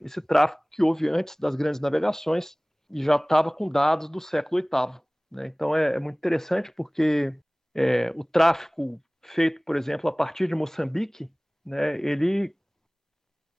esse tráfego que houve antes das grandes navegações e já estava com dados do século VIII. Né? Então, é, é, muito interessante porque é, o tráfico feito, por exemplo, a partir de Moçambique, né, ele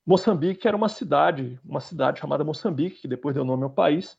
Moçambique era uma cidade, uma cidade chamada Moçambique, que depois deu nome ao país.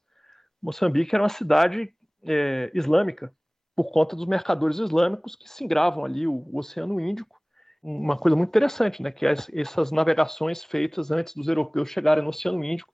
Moçambique era uma cidade é, islâmica, por conta dos mercadores islâmicos que singravam ali o, o Oceano Índico. Uma coisa muito interessante, né, que é essas navegações feitas antes dos europeus chegarem no Oceano Índico,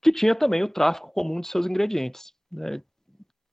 que tinha também o tráfico comum de seus ingredientes. Né.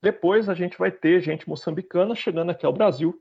Depois a gente vai ter gente moçambicana chegando aqui ao Brasil,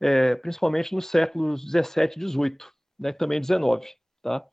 é, principalmente nos séculos 17 e 18, né, também 19. Tá?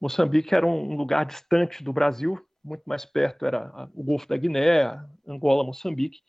Moçambique era um lugar distante do Brasil, muito mais perto era o Golfo da Guiné, Angola, Moçambique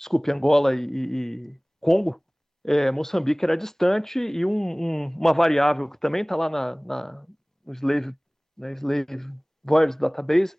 desculpe, Angola e, e Congo, é, Moçambique era distante e um, um, uma variável que também está lá na, na, no Slave, né, Slave Voyage Database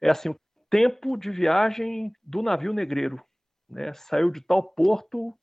é assim, o tempo de viagem do navio negreiro. Né, saiu de tal porto,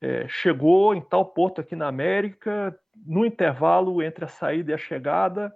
é, chegou em tal porto aqui na América, no intervalo entre a saída e a chegada,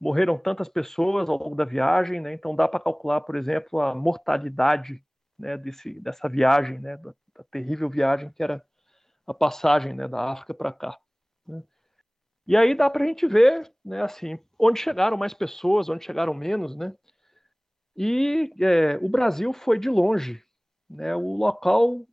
morreram tantas pessoas ao longo da viagem, né, então dá para calcular, por exemplo, a mortalidade né, desse, dessa viagem, né, da, da, terrível viagem que era a passagem né, da África para cá. Né. E aí dá para a gente ver, né, assim, onde chegaram mais pessoas, onde chegaram menos, né? E é, o Brasil foi de longe, o local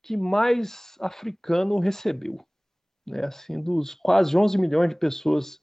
que mais africano recebeu? Assim, dos quase 11 milhões de pessoas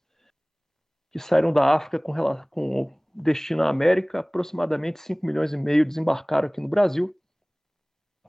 que saíram da África com, com destino à América, aproximadamente 5 milhões e meio desembarcaram aqui no Brasil.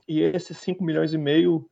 E esses 5 milhões e meio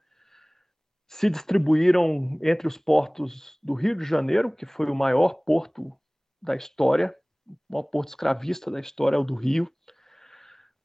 se distribuíram entre os portos do Rio de Janeiro, que foi o maior porto da história, o maior porto escravista da história é o do Rio,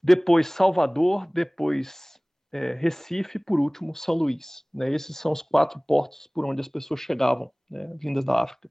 depois Salvador, depois é, Recife por último São Luís. Né? Esses são os quatro portos por onde as pessoas chegavam, né, vindas da África.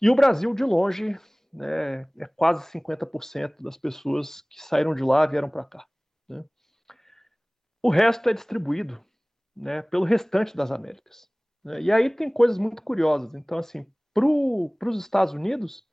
E o Brasil, de longe, né, é quase 50% das pessoas que saíram de lá vieram para cá. Né? O resto é distribuído né, pelo restante das Américas. Né? E aí tem coisas muito curiosas. Então, assim, para os Estados Unidos,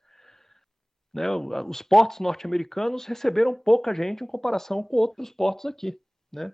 né, os portos norte-americanos receberam pouca gente em comparação com outros portos aqui. Né?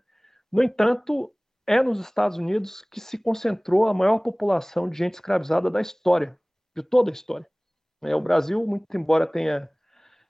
No entanto, é nos Estados Unidos que se concentrou a maior população de gente escravizada da história, de toda a história. É, o Brasil, muito embora tenha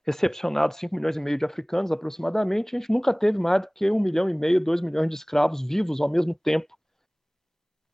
recepcionado 5 milhões e meio de africanos aproximadamente, a gente nunca teve mais do que 1 milhão e meio, 2 milhões de escravos vivos ao mesmo tempo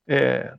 é,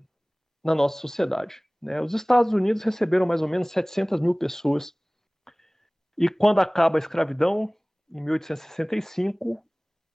na nossa sociedade. Né? Os Estados Unidos receberam mais ou menos 700 mil pessoas e quando acaba a escravidão, em 1865,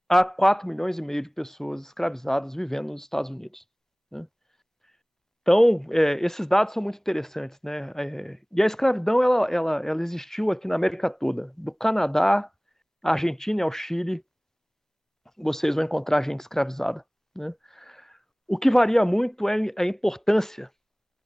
há 4 milhões e meio de pessoas escravizadas vivendo nos Estados Unidos. Né? Então, é, esses dados são muito interessantes, né? É, e a escravidão, ela, ela, ela existiu aqui na América toda, do Canadá, à Argentina ao Chile, vocês vão encontrar gente escravizada, né? O que varia muito é a importância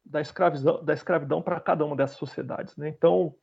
da escravidão, da escravidão para cada uma dessas sociedades, né? Então,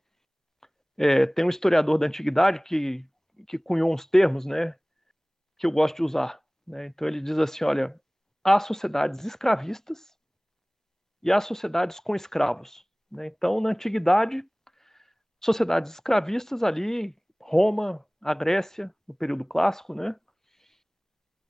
é, tem um historiador da antiguidade que, que cunhou uns termos, né? Que eu gosto de usar, né? Então, ele diz assim, olha, há sociedades escravistas e as sociedades com escravos. Né? Então, na antiguidade, sociedades escravistas ali, Roma, a Grécia, no período clássico, né?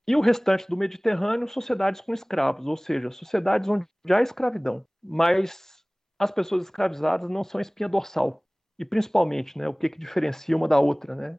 E o restante do Mediterrâneo, sociedades com escravos, ou seja, sociedades onde já há escravidão, mas as pessoas escravizadas não são espinha dorsal. E principalmente, né, o que, que diferencia uma da outra, né?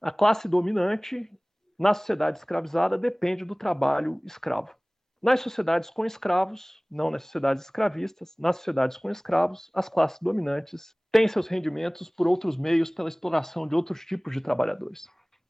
A classe dominante na sociedade escravizada depende do trabalho escravo. Nas sociedades com escravos, não nas sociedades escravistas, nas sociedades com escravos, as classes dominantes têm seus rendimentos por outros meios, pela exploração de outros tipos de trabalhadores.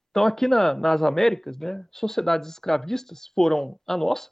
Então, aqui na, nas Américas, né, sociedades escravistas foram a nossa,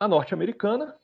a norte-americana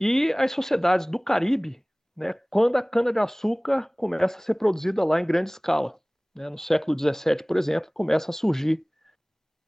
e as sociedades do Caribe, né, quando a cana-de-açúcar começa a ser produzida lá em grande escala. Né, no século XVII, por exemplo, começa a surgir,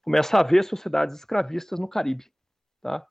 começa a haver sociedades escravistas no Caribe. Tá?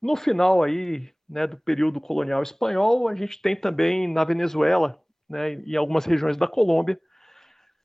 No final aí, né, do período colonial espanhol, a gente tem também na Venezuela, né, em algumas regiões da Colômbia,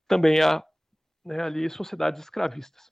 também a né, ali sociedades escravistas.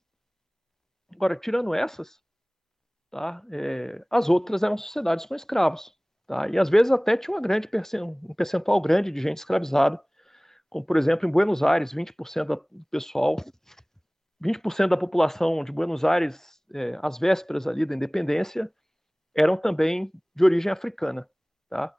Agora, tirando essas, tá, é, as outras eram sociedades com escravos. Tá, e às vezes até tinha uma grande um percentual grande de gente escravizada, como por exemplo em Buenos Aires, 20% do pessoal, 20% da população de Buenos Aires, é, às vésperas ali da independência, eram também de origem africana. Tá?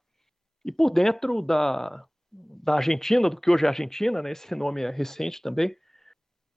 E por dentro da, da Argentina, do que hoje é Argentina, né, esse nome é recente também,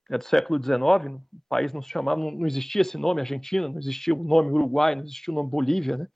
é do século XIX, o país não se chamava, não, não, existia esse nome Argentina, não existia o nome Uruguai, não existia o nome Bolívia, né?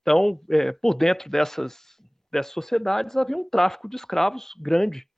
Então, é, por dentro dessas, dessas sociedades havia um tráfico de escravos grande,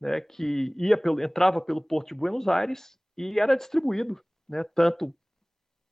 né, que ia pelo, entrava pelo porto de Buenos Aires e era distribuído, né, tanto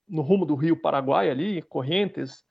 no rumo do rio Paraguai ali, Correntes,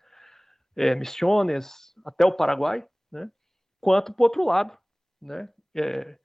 é, Misiones, até o Paraguai, né, quanto para o outro lado, né, é,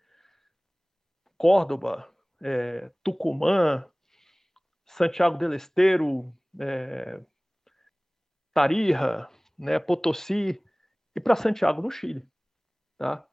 Córdoba, é, Tucumã, Santiago del Esteiro, é, Tarija, né, Potosí e para Santiago no Chile, tá?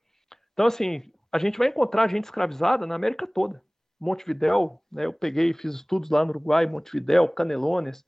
Então assim, a gente vai encontrar gente escravizada na América toda. Montevidéu, né, eu peguei e fiz estudos lá no Uruguai, Montevidéu, Canelones,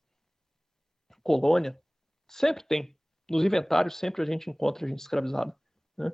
Colônia, sempre tem. Nos inventários sempre a gente encontra gente escravizada. Né?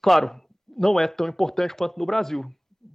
Claro, não é tão importante quanto no Brasil.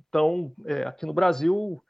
Então, é, aqui no Brasil,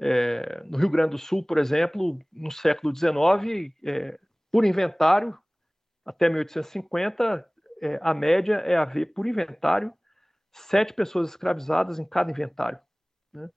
é, no Rio Grande do Sul, por exemplo, no século XIX, é, por inventário, até 1850, é, a média é haver por inventário sete pessoas escravizadas em cada inventário. Né?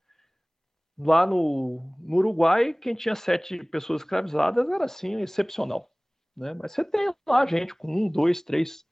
Lá no, no, Uruguai, quem tinha sete pessoas escravizadas era assim excepcional. Né? Mas você tem lá gente com um, dois, três,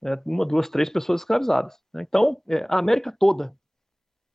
né? uma, duas, três pessoas escravizadas. Né? Então, é, a América toda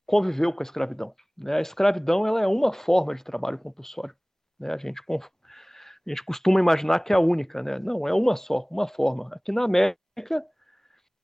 conviveu com a escravidão. Né? A escravidão ela é uma forma de trabalho compulsório. Né? A, gente, a gente costuma imaginar que é a única. Né? Não, é uma só, uma forma. Aqui na América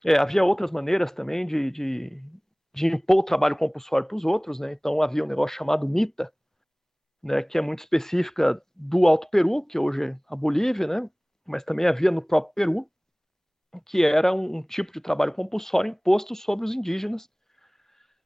é, havia outras maneiras também de, de, de impor o trabalho compulsório para os outros. Né? Então havia um negócio chamado MITA, né, que é muito específica do Alto Peru, que hoje é a Bolívia, né? mas também havia no próprio Peru, que era um, um tipo de trabalho compulsório imposto sobre os indígenas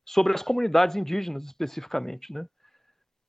sobre as comunidades indígenas especificamente, né?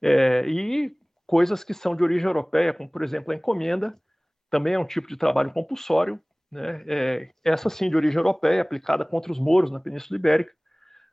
É, e coisas que são de origem europeia, como por exemplo a encomenda, também é um tipo de trabalho compulsório, né? É, essa sim de origem europeia, aplicada contra os mouros na Península Ibérica,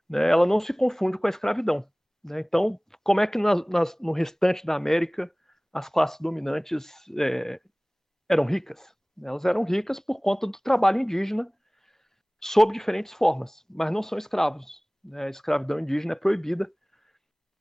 né? ela não se confunde com a escravidão. Né? Então, como é que no restante da América as classes dominantes é, eram ricas? Elas eram ricas por conta do trabalho indígena sob diferentes formas, mas não são escravos. Né? A escravidão indígena é proibida.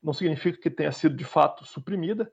Não significa que tenha sido de fato suprimida,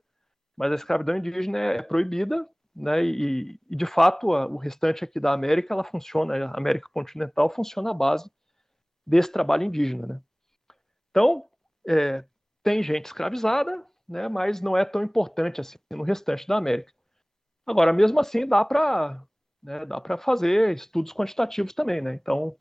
mas a escravidão indígena é proibida, né? E, e de fato a, o restante aqui da América ela funciona, a América continental funciona à base desse trabalho indígena, né? Então é, tem gente escravizada, né? Mas não é tão importante assim no restante da América. Agora, mesmo assim, dá para né, dá para fazer estudos quantitativos também, né? Então,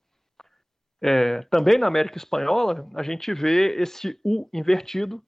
é, também na América Espanhola, a gente vê esse U invertido,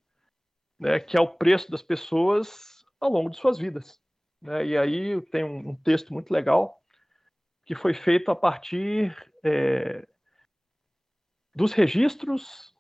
né, que é o preço das pessoas ao longo de suas vidas. Né? E aí tem um, um, texto muito legal que foi feito a partir é, dos registros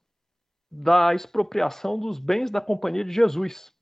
da expropriação dos bens da Companhia de Jesus.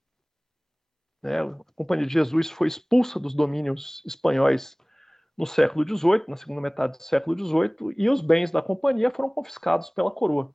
Né? A Companhia de Jesus foi expulsa dos domínios espanhóis no século XVIII, na segunda metade do século XVIII, e os bens da companhia foram confiscados pela coroa.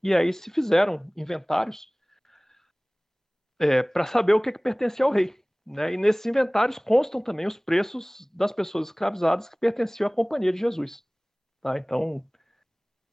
E aí se fizeram inventários é, para saber o que, é que pertencia ao rei. Né? E nesses inventários constam também os preços das pessoas escravizadas que pertenciam à Companhia de Jesus. Tá? Então,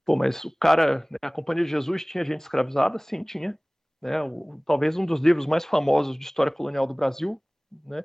pô, mas o cara, né, a Companhia de Jesus tinha gente escravizada? Sim, tinha. Né? O, talvez um dos livros mais famosos de história colonial do Brasil, né?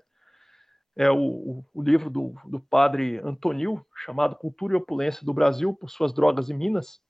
é o, o livro do, do, padre Antonil, chamado Cultura e Opulência do Brasil por Suas Drogas e Minas,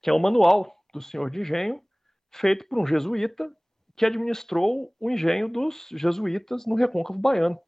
que é um manual do senhor de engenho, feito por um jesuíta que administrou o engenho dos jesuítas no recôncavo baiano.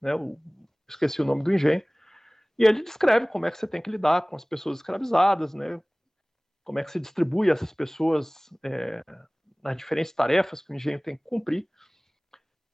Né? O, esqueci o nome do engenho. E ele descreve como é que você tem que lidar com as pessoas escravizadas, né? como é que se distribui essas pessoas é, nas diferentes tarefas que o engenho tem que cumprir.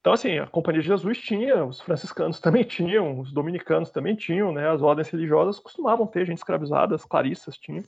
Então, assim, a Companhia de Jesus tinha, os franciscanos também tinham, os dominicanos também tinham, né? As ordens religiosas costumavam ter gente escravizada, as clarissas tinham.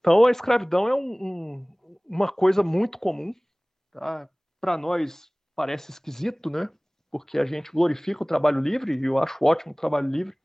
Então, a escravidão é um, um, uma coisa muito comum. Tá? Para nós, parece esquisito, né? Porque a gente glorifica o trabalho livre, e eu acho ótimo o trabalho livre.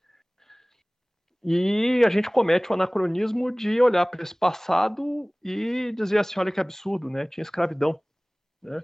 E a gente comete o anacronismo de olhar para esse passado e dizer assim: olha que absurdo, né? Tinha escravidão. Né?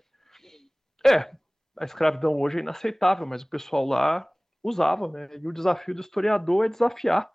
É, a escravidão hoje é inaceitável, mas o pessoal lá usava, né? E o desafio do historiador é desafiar.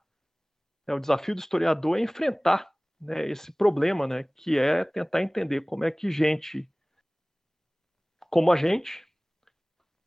Né? O desafio do historiador é enfrentar né, esse problema, né? Que é tentar entender como é que gente como a gente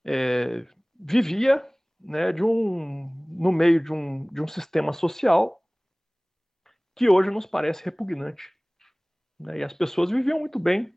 é, vivia né, de um, no meio de um, de um sistema social que hoje nos parece repugnante. Né? E as pessoas viviam muito bem,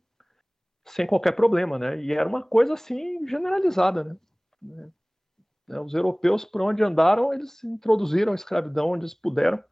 sem qualquer problema, né? E era uma coisa assim generalizada, né? né? Os europeus, por onde andaram, eles introduziram a escravidão onde eles puderam,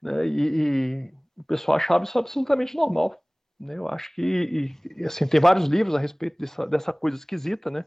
né? E, e o pessoal achava isso absolutamente normal. Né? Eu acho que, e, assim, tem vários livros a respeito dessa, dessa coisa esquisita, né?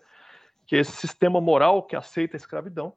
Que é esse sistema moral que aceita a escravidão.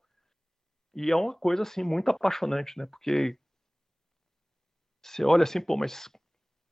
E é uma coisa, assim, muito apaixonante, né? Porque você olha assim, pô, mas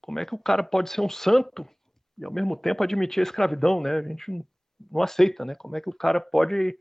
como é que o cara pode ser um santo e ao mesmo tempo admitir a escravidão, né? A gente não aceita, né? Como é que o cara pode,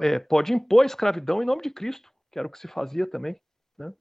é, pode impor a escravidão em nome de Cristo, que era o que se fazia também, né?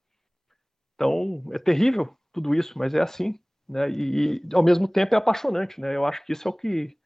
Então, é terrível tudo isso, mas é assim, né? E, e, ao mesmo tempo é apaixonante, né? Eu acho que isso é o que,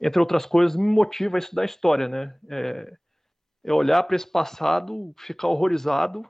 entre outras coisas, me motiva isso da história, né? É, é olhar para esse passado, ficar horrorizado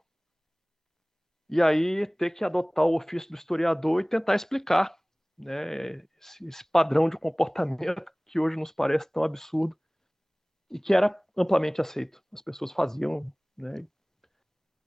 e aí ter que adotar o ofício do historiador e tentar explicar né, esse, esse, padrão de comportamento que hoje nos parece tão absurdo e que era amplamente aceito. As pessoas faziam, né,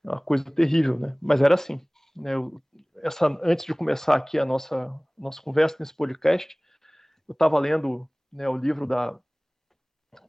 é uma coisa terrível, né, mas era assim. Né, eu, essa, antes de começar aqui a nossa, nossa conversa nesse podcast, eu estava lendo né, o livro da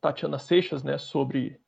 Tatiana Seixas né, sobre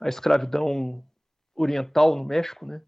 a escravidão oriental no México, né,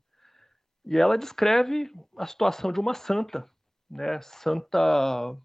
e ela descreve a situação de uma santa né, Santa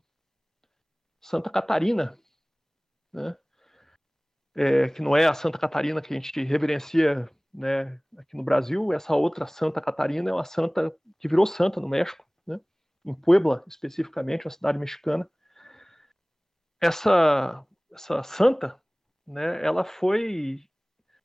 Santa Catarina, né, é, que não é a Santa Catarina que a gente reverencia né, aqui no Brasil, essa outra Santa Catarina é uma santa que virou santa no México, né, em Puebla especificamente, uma cidade mexicana. Essa essa santa, né, ela foi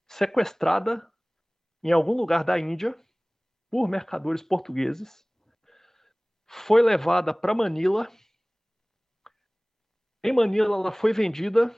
sequestrada em algum lugar da Índia por mercadores portugueses foi levada para Manila. Em Manila, ela foi vendida.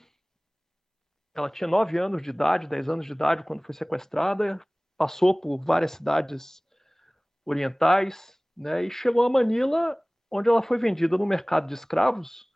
Ela tinha 9 anos de idade, 10 anos de idade quando foi sequestrada. Passou por várias cidades orientais, né, e chegou a Manila, onde ela foi vendida no mercado de escravos.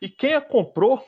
E quem a comprou,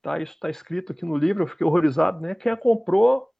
tá, isso está escrito aqui no livro, eu fiquei horrorizado, né? Quem a comprou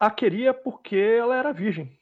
a queria porque ela era virgem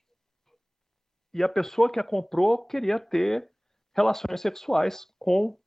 e a pessoa que a comprou queria ter relações sexuais com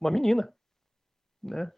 uma menina, né?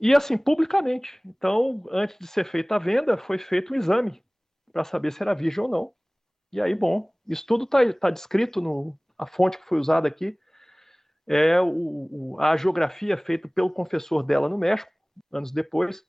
E assim, publicamente. Então, antes de ser feita a venda, foi feito um exame para saber se era virgem ou não. E aí, bom, isso tudo está tá descrito no a fonte que foi usada aqui é o, a geografia feita pelo confessor dela no México, anos depois,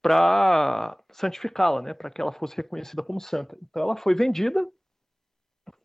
para santificá-la, né, para que ela fosse reconhecida como santa. Então, ela foi vendida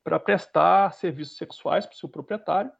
para prestar serviços sexuais para o seu proprietário.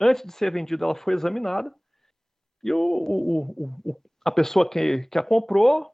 Antes de ser vendida, ela foi examinada e o, o, o, a pessoa que, que a comprou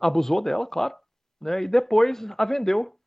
abusou dela, claro, né? e depois a vendeu.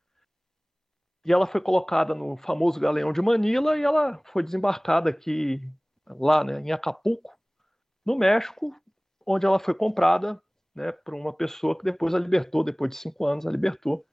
E ela foi colocada no famoso galeão de Manila e ela foi desembarcada aqui, lá né, em Acapulco, no México, onde ela foi comprada né, por uma pessoa que depois a libertou, depois de cinco anos a libertou.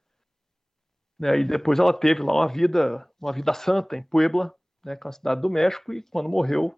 Né? E depois ela teve lá uma vida, uma vida santa em Puebla, né, que é uma cidade do México, e quando morreu,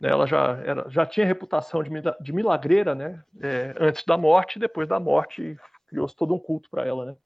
ela já, era, já tinha reputação de, de milagreira, né, é, antes da morte, depois da morte criou-se todo um culto para ela, né.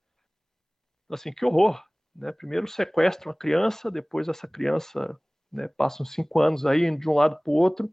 Assim, que horror, né? Primeiro sequestra uma criança, depois essa criança né, passa uns cinco anos aí de um lado para o outro,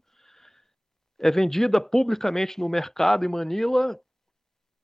é vendida publicamente no mercado em Manila,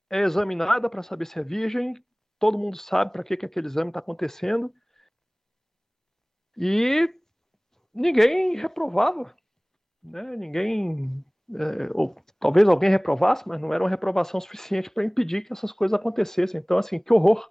é examinada para saber se é virgem, todo mundo sabe para que, que aquele exame está acontecendo. E ninguém reprovava. Né? Ninguém. É, ou talvez alguém reprovasse, mas não era uma reprovação suficiente para impedir que essas coisas acontecessem. Então, assim, que horror.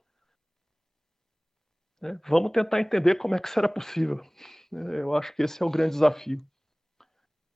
Né? Vamos tentar entender como é que isso era possível. Né? Eu acho que esse é o grande desafio.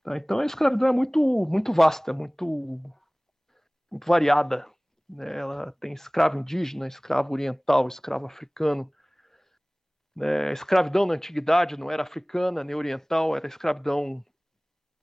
Tá? Então a escravidão é muito, muito vasta, muito, muito variada. Né? Ela tem escravo indígena, escravo oriental, escravo africano. Né? A escravidão na antiguidade não era africana nem oriental, era escravidão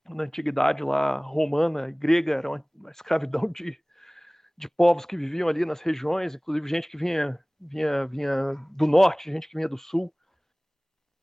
na antiguidade lá romana e grega, era uma, uma escravidão de, de povos que viviam ali nas regiões, inclusive gente que vinha, vinha, vinha do norte, gente que vinha do sul.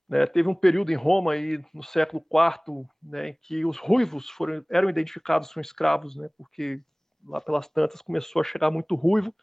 Né, teve um período em Roma aí no século IV, né, em que os ruivos foram, eram identificados como escravos, né, porque lá pelas tantas começou a chegar muito ruivo,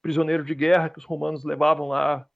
prisioneiro de guerra que os romanos levavam lá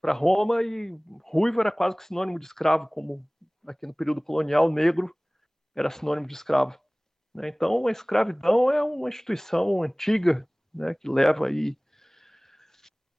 para Roma e ruivo era quase que sinônimo de escravo, como aqui no período colonial negro era sinônimo de escravo. Né? Então a escravidão é uma instituição antiga, né, que leva aí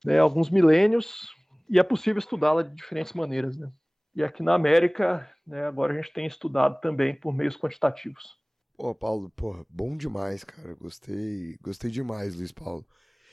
né, alguns milênios e é possível estudá-la de diferentes maneiras. Né? E aqui na América, né, agora a gente tem estudado também por meios quantitativos. Pô, Paulo, pô, bom demais, cara. Gostei, gostei demais, Luiz Paulo.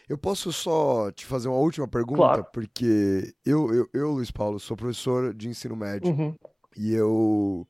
Eu posso só te fazer uma última pergunta? Claro. Porque eu, eu, eu, Luiz Paulo, sou professor de ensino médio. Uhum. E eu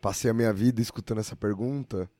passei a minha vida escutando essa pergunta.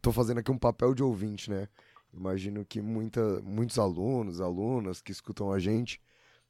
Tô fazendo aqui um papel de ouvinte, né? Imagino que muita, muitos alunos, alunas que escutam a gente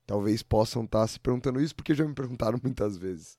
talvez possam estar tá se perguntando isso, porque já me perguntaram muitas vezes.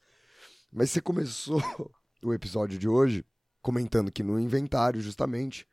Mas você começou o episódio de hoje comentando que no inventário, justamente,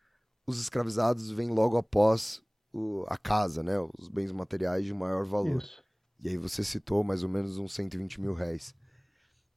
os escravizados vêm logo após o, a casa, né? Os bens materiais de maior valor. Isso. E aí você citou mais ou menos uns 120 mil réis.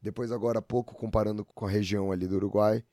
Depois, agora há pouco, comparando com a região ali do Uruguai,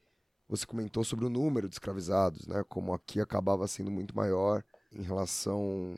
você comentou sobre o número de escravizados, né? Como aqui acabava sendo muito maior em relação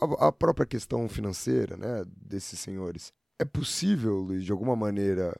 à, à própria questão financeira, né? Desses senhores. É possível, Luiz, de alguma maneira,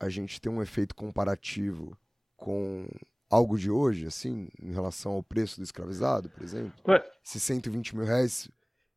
a gente ter um efeito comparativo com algo de hoje, assim, em relação ao preço do escravizado, por exemplo? Ué. Esses 120 mil reais,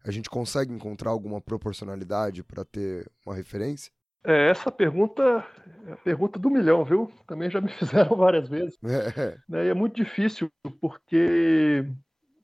a gente consegue encontrar alguma proporcionalidade para ter uma referência? É, essa pergunta é a pergunta do milhão, viu? Também já me fizeram várias vezes. É. Né? E é muito difícil, porque,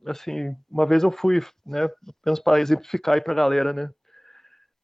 assim, uma vez eu fui, né, apenas para exemplificar aí para a galera, né?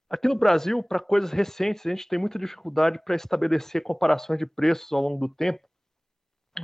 Aqui no Brasil, para coisas recentes, a gente tem muita dificuldade para estabelecer comparações de preços ao longo do tempo,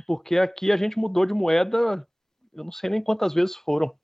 porque aqui a gente mudou de moeda, eu não sei nem quantas vezes foram.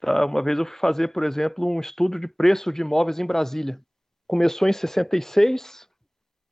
Tá? Uma vez eu fui fazer, por exemplo, um estudo de preço de imóveis em Brasília. Começou em 66,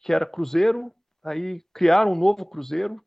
que era cruzeiro, aí criaram um novo cruzeiro.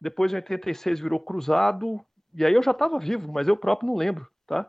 Depois em 86 virou cruzado, e aí eu já estava vivo, mas eu próprio não lembro, tá?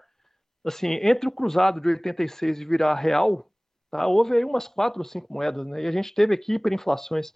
Assim, entre o cruzado de 86 e virar real, tá? Houve aí umas quatro ou cinco moedas, né? E a gente teve aqui hiperinflações.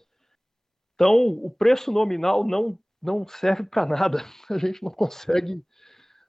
Então, o preço nominal não, não serve para nada. A gente não consegue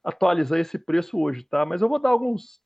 atualizar esse preço hoje, tá? Mas eu vou dar alguns,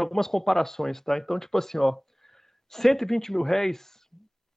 algumas comparações, tá? Então, tipo assim, ó, 120 mil réis,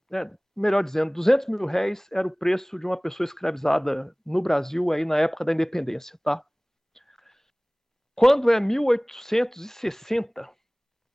né, melhor dizendo, 200 mil réis era o preço de uma pessoa escravizada no Brasil aí na época da independência, tá? Quando é 1860,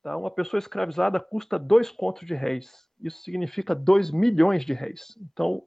tá, uma pessoa escravizada custa dois contos de réis. Isso significa 2 milhões de réis. Então,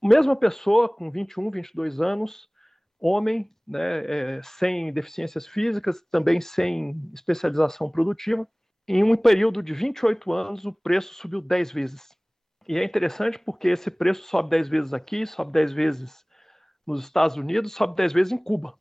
mesma pessoa com 21, 22 anos, homem, né, é, sem deficiências físicas, também sem especialização produtiva, em um período de 28 anos, o preço subiu 10 vezes. E é interessante porque esse preço sobe 10 vezes aqui, sobe 10 vezes nos Estados Unidos, sobe 10 vezes em Cuba,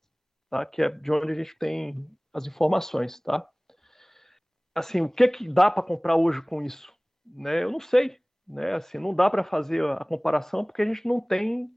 tá? que é de onde a gente tem as informações. Tá? Assim, o que, que dá para comprar hoje com isso? Né? Eu não sei. Né? Assim, não dá para fazer a comparação porque a gente não tem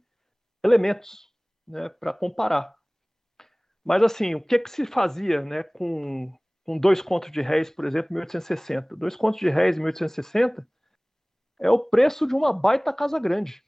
elementos né, para comparar. Mas assim, o que, que se fazia né, com, com dois contos de réis, por exemplo, em 1860? Dois contos de réis em 1860 é o preço de uma baita casa grande.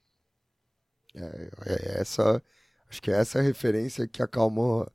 É, é essa, acho que é essa a referência que acalma,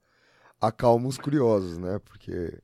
acalma os curiosos, né? Porque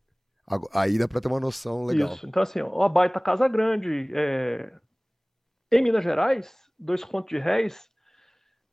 aí dá para ter uma noção legal. Isso. Então assim, uma baita casa grande, é, em Minas Gerais, dois contos de réis,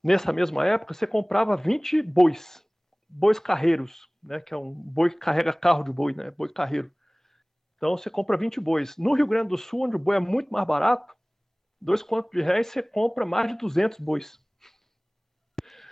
nessa mesma época, você comprava 20 bois, bois carreiros, né, que é um boi que carrega carro de boi, né, boi carreiro. Então você compra 20 bois. No Rio Grande do Sul, onde o boi é muito mais barato, dois contos de réis você compra mais de 200 bois.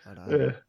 Caralho. É.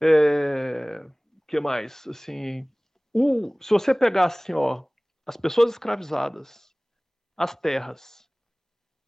É... que mais? Assim, o... se você pegar assim, ó, as pessoas escravizadas, as terras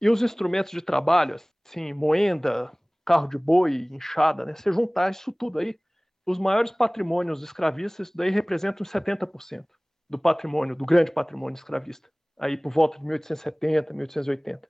e os instrumentos de trabalho, assim, moenda, carro de boi, enxada, né? Você juntar isso tudo aí, os maiores patrimônios escravistas, isso daí representam 70% do patrimônio, do grande patrimônio escravista, aí por volta de 1870, 1880.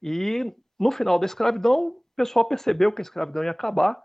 E no final da escravidão, o pessoal percebeu que a escravidão ia acabar,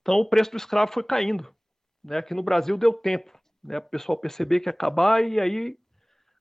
então o preço do escravo foi caindo. Né? Aqui no Brasil deu tempo, né? o pessoal perceber que ia acabar e aí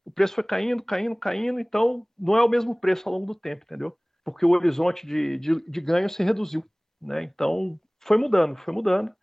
o preço foi caindo, caindo, caindo, então não é o mesmo preço ao longo do tempo, entendeu? Porque o horizonte de, de, de ganho se reduziu, né? Então foi mudando, foi mudando.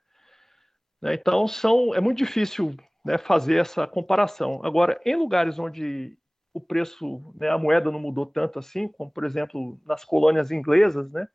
Né? Então são, é muito difícil né, fazer essa comparação. Agora, em lugares onde o preço, né, a moeda não mudou tanto assim, como por exemplo nas colônias inglesas, né,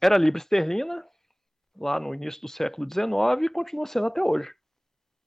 era libra esterlina lá no início do século XIX e continua sendo até hoje.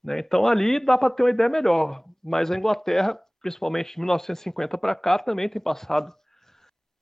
Né? Então ali dá para ter uma ideia melhor, mas a Inglaterra, principalmente de 1950 para cá, também tem passado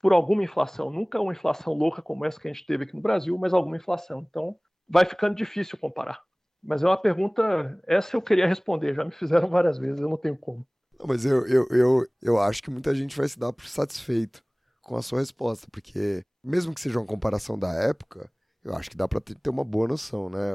por alguma inflação, nunca uma inflação louca como essa que a gente teve aqui no Brasil, mas alguma inflação. Então vai ficando difícil comparar. Mas é uma pergunta, essa eu queria responder, já me fizeram várias vezes, eu não tenho como. Não, mas eu, eu, eu, eu acho que muita gente vai se dar por satisfeito com a sua resposta, porque mesmo que seja uma comparação da época, eu acho que dá para ter uma boa noção, né?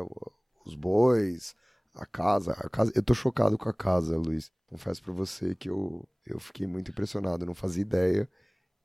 Os bois, a casa, a casa. Eu tô chocado com a casa, Luiz. Confesso para você que eu, eu fiquei muito impressionado, não fazia ideia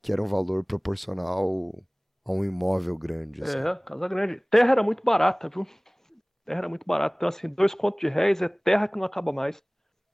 que era um valor proporcional a um imóvel grande. Assim. É, casa grande. Terra era muito barata, viu? terra era muito barata. Então, assim, dois contos de réis é terra que não acaba mais.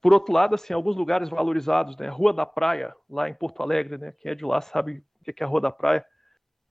Por outro lado, assim, alguns lugares valorizados, né? Rua da Praia, lá em Porto Alegre, né? Quem é de lá sabe o que é a Rua da Praia,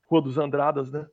Rua dos Andradas, né?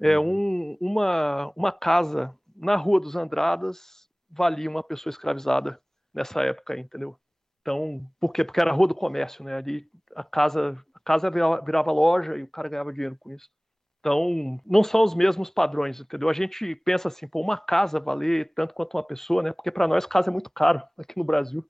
É uhum. um, uma, uma casa na Rua dos Andradas valia uma pessoa escravizada nessa época, entendeu? Então, por quê? Porque era a Rua do Comércio, né? Ali a casa, casa virava, virava loja e o cara ganhava dinheiro com isso. Então, não são os mesmos padrões, entendeu? A gente pensa assim, pô, uma casa valer tanto quanto uma pessoa, né? Porque para nós casa é muito caro aqui no Brasil.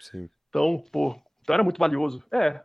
Sim. Então, pô, então era muito valioso. É,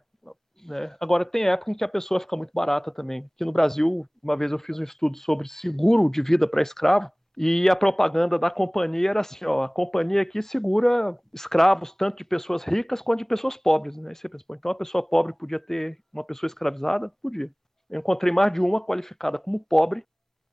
né? Agora tem época em que a pessoa fica muito barata também. Aqui no Brasil, uma vez eu fiz um estudo sobre seguro de vida para escravo e a propaganda da companhia era assim, ó, a companhia aqui segura escravos tanto de pessoas ricas quanto de pessoas pobres, né? você pensa, então a pessoa pobre podia ter uma pessoa escravizada? Podia. Eu encontrei mais de uma qualificada como pobre,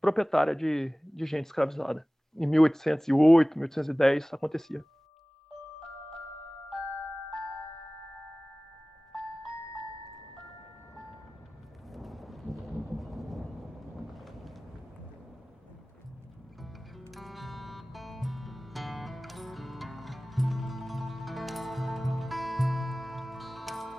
proprietária de, de gente escravizada. Em 1808, 1810 acontecia.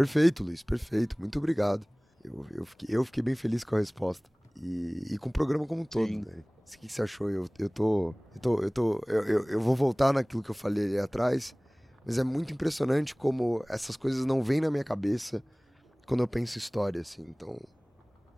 Perfeito, Luiz, perfeito. Muito obrigado. Eu, eu, fiquei, eu fiquei bem feliz com a resposta. E, e com o programa como um todo, Sim. Dani. O que você achou? Eu, eu tô. Eu, tô, eu, tô eu, eu, eu vou voltar naquilo que eu falei ali atrás, mas é muito impressionante como essas coisas não vêm na minha cabeça quando eu penso história, assim. Então,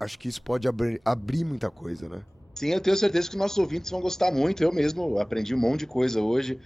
acho que isso pode abrir, abrir muita coisa, né? Sim, eu tenho certeza que os nossos ouvintes vão gostar muito. Eu mesmo aprendi um monte de coisa hoje.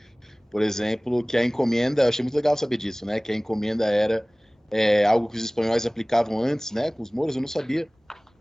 Por exemplo, que a encomenda, achei muito legal saber disso, né? Que a encomenda era é, algo que os espanhóis aplicavam antes, né, com os mouros, eu não sabia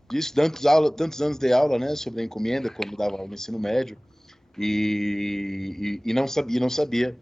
disso, tantos, aula, tantos anos de aula, né, sobre a encomenda, quando dava o ensino médio, e, e, e, não sabia, não sabia,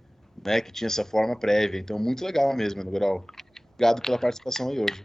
né, que tinha essa forma prévia, então muito legal mesmo, Grau. Obrigado pela participação aí hoje.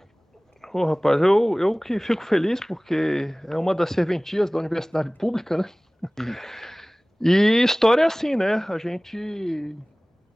Ô, oh, rapaz, eu, eu que fico feliz porque é uma das serventias da universidade pública, né? Uhum. E história é assim, né? A gente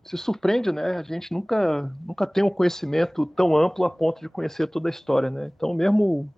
se surpreende, né? A gente nunca, nunca tem um conhecimento tão amplo a ponto de conhecer toda a história, né? Então, mesmo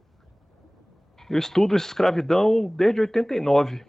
eu estudo escravidão desde 89,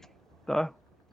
tá?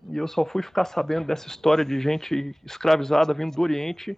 E eu só fui ficar sabendo dessa história de gente escravizada vindo do Oriente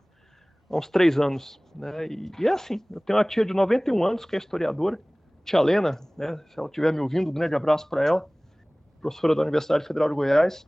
há uns três anos, né? E, e é assim, eu tenho uma tia de 91 anos que é historiadora, tia Lena, né? Se ela estiver me ouvindo, um grande abraço para ela, professora da Universidade Federal de Goiás.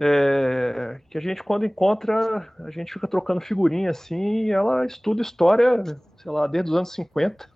É, que a gente, quando encontra, a gente fica trocando figurinha assim, e ela estuda história, sei lá, desde os anos 50.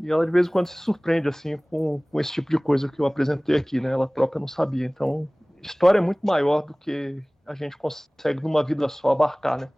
E ela de vez em quando se surpreende assim com, com esse tipo de coisa que eu apresentei aqui, né? Ela própria não sabia. Então, história é muito maior do que a gente consegue numa vida só abarcar, né?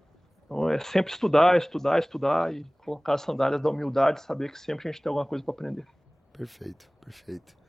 Então é sempre estudar, estudar, estudar e colocar as sandálias da humildade, saber que sempre a gente tem alguma coisa para aprender. Perfeito, perfeito.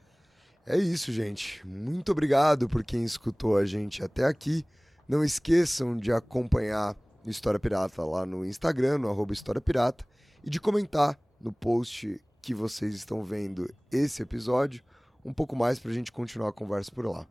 É isso, gente. Muito obrigado por quem escutou a gente até aqui. Não esqueçam de acompanhar História Pirata lá no Instagram, no arroba História Pirata, e de comentar no post que vocês estão vendo esse episódio um pouco mais para a gente continuar a conversa por lá.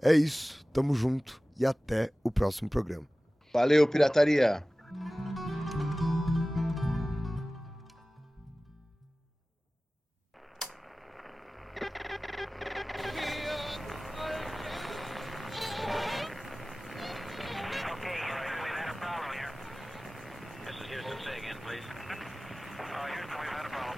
É isso, tamo junto e até o próximo programa. Valeu, pirataria!